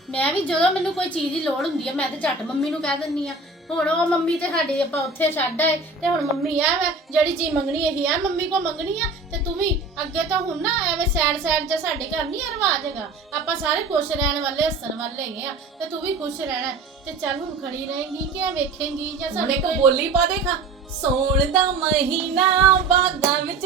ਮੈਂ ਵੀ ਜਦੋਂ ਮੈਨੂੰ ਕੋਈ ਚੀਜ਼ ਦੀ ਲੋੜ ਹੁੰਦੀ ਆ ਮੈਂ ਤੇ ਝੱਟ ਮੰਮੀ ਨੂੰ ਕਹਿ ਦਿੰਨੀ ਆ। ਹੁਣ ਉਹ ਮੰਮੀ ਤੇ ਸਾਡੀ ਆਪਾਂ ਉੱਥੇ ਛੱਡ ਆਏ ਤੇ ਹੁਣ ਮੰਮੀ ਆ ਵਾ ਜਿਹੜੀ ਚੀਜ਼ ਮੰਗਣੀ ਇਹੀ ਆ ਮੰਮੀ ਕੋ ਮੰਗਣੀ ਆ ਤੇ ਤੂੰ ਵੀ ਅੱਗੇ ਤਾਂ ਹੁਣ ਨਾ ਐਵੇਂ ਸੈਡ ਸੈਡ ਚ ਸਾਡੇ ਘਰ ਨਹੀਂ ਰਿਵਾਜ ਹੈਗਾ। ਆਪਾਂ ਸਾਰੇ ਖੁਸ਼ ਰਹਿਣ ਵਾਲੇ ਹੱਸਣ ਵਾਲੇ ਹੈਗੇ ਆ ਤੇ ਤੂੰ ਵੀ ਖੁਸ਼ ਰਹਿਣਾ। ਤੇ ਚੱਲ ਹੁਣ ਖੜੀ ਰਹੇਂਗੀ ਕਿ ਵੇਖੇਂਗੀ ਜਾਂ ਸਾਡੇ ਕੋਈ ਬੋਲੀ ਪਾ ਦੇਖਾਂ। ਸੋਣ ਦਾ ਮਹੀਨਾ ਬਾਗਾਂ ਵਿੱਚ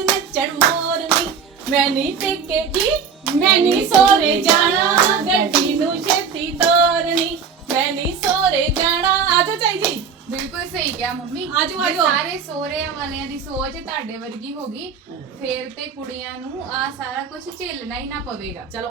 ਨੱਚਣ ਮੋਰਨੀ। ਮੈਂ ਨਹੀਂ ਟੇਕੇ ਜੀ ਮੈਂ ਨਹੀਂ ਸੋਰੇ ਜਾਣਾ ਗੱਡੀ ਨੂੰ ਛੇਤੀ ਤੋਰਨੀ। ਮੈਂ ਨਹੀਂ ਸੋਰੇ ਜਾਣਾ। ਆਜੋ ਚਾਈ ਜੀ। ਬਿਲਕੁਲ ਸਹੀ ਕਿਹਾ ਮੰਮੀ। ਆਜੋ, ਜੇ ਆਜੋ। ਸਾਰੇ ਸੋਹਰਿਆਂ ਵਾਲਿਆਂ ਦੀ ਸੋਚ ਤੁਹਾਡੇ ਵਰਗੀ ਹੋਗੀ ਫੇਰ ਤੇ ਕੁੜੀਆਂ ਨੂੰ ਆ ਸਾਰਾ ਕੁਝ ਝੇਲਣਾ ਹੀ ਨਾ ਪਵੇਗਾ। ਚਲੋ।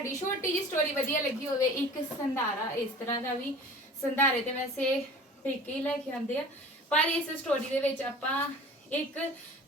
ਸਾਡੀ ਛੋਟੀ ਜੀ ਸਟੋਰੀ ਵਧੀਆ ਲੱਗੀ ਹੋਵੇ ਇੱਕ ਸੰਧਾਰਾ ਇਸ ਤਰ੍ਹਾਂ ਦਾ ਵੀ। ਸੰਧਾਰੇ ਤੇ ਵੈਸੇ ਪੇਕੇ ਹੀ ਲੈ ਕੇ ਆਉਂਦੇ ਆ ਪਰ ਇਸ ਸਟੋਰੀ ਦੇ ਵਿੱਚ ਆਪਾਂ ਇੱਕ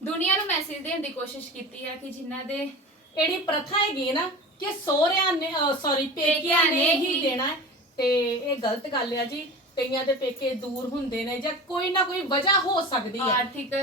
ਦੁਨੀਆ ਨੂੰ ਮੈਸੇਜ ਦੇਣ ਦੀ ਕੋਸ਼ਿਸ਼ ਕੀਤੀ ਆ ਕਿ ਜਿਨ੍ਹਾਂ ਦੇ ਇਹੜੀ ਪ੍ਰਥਾ ਹੈਗੀ ਹੈ ਨਾ ਕਿ ਸੋਹਰਿਆਂ ਨੇ ਸੌਰੀ ਪੇਕਿਆਂ ਨੇ ਹੀ ਦੇਣਾ ਹੈ। ਤੇ ਇਹ ਗਲਤ ਗੱਲ ਆ ਜੀ। ਕਈਆਂ ਦੇ ਪੇਕੇ ਦੂਰ ਹੁੰਦੇ ਨੇ ਜਾਂ ਕੋਈ ਨਾ ਕੋਈ ਵਜ੍ਹਾ ਹੋ ਸਕਦੀ ਹੈ। ਆਰਥਿਕ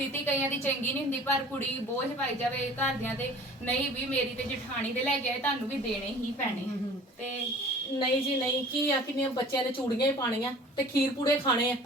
ਸਥਿਤੀ ਕਈਆਂ ਦੀ ਚੰਗੀ ਨਹੀਂ ਹੁੰਦੀ ਪਰ ਕੁੜੀ ਬੋਝ ਪਾਈ ਜਾਵੇ ਘਰਦਿਆਂ ਤੇ ਨਹੀਂ ਵੀ ਮੇਰੀ ਤੇ ਜਠਾਣੀ ਦੇ ਲੈ ਕੇ ਆਏ ਤੁਹਾਨੂੰ ਵੀ ਦੇਣੇ ਹੀ ਪੈਣੇ। ਤੇ ਨਹੀਂ ਜੀ ਨਹੀਂ ਕੀ ਆ ਕਿੰਨੀਆਂ ਬੱਚਿਆਂ ਨੇ ਚੂੜੀਆਂ ਹੀ ਪਾਣੀਆਂ ਤੇ ਖੀਰ ਪੂੜੇ ਖਾਣੇ ਆ।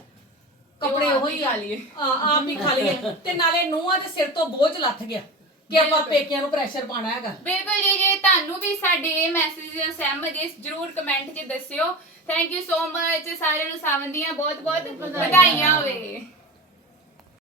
ਕੱਪੜੇ ਉਹ ਆਪ ਉਹੀ ਹੀ ਖਾ ਲਈਏ। ਆ ਆਪ ਹੀ ਖਾ ਲਈਏ। ਤੇ ਨਾਲੇ ਨੂੰਹਾਂ ਦੇ ਸਿਰ ਤੋਂ ਬੋਝ ਲੱਥ ਗਿਆ ਕਿ ਆਪਾਂ ਪੇਕਿਆਂ ਨੂੰ ਪ੍ਰੈਸ਼ਰ ਪਾਣਾ ਹੈਗਾ। ਬਿਲਕੁਲ ਜੀ ਜੇ ਤੁਹਾਨੂੰ ਵੀ ਸਾਡੇ ਇਹ ਮੈਸੇਜ ਨਾਲ ਸਹਿਮਤ ਜੇ ਜਰੂਰ ਕਮੈਂਟ 'ਚ ਦੱਸਿਓ। ਥੈਂਕ ਯੂ ਸੋ ਮਚ ਸਾਰਿਆਂ ਨੂੰ ਸਾਵਨ ਦੀਆਂ ਬਹੁਤ ਬਹੁਤ ਵਧਾਈਆਂ ਹੋਵੇ।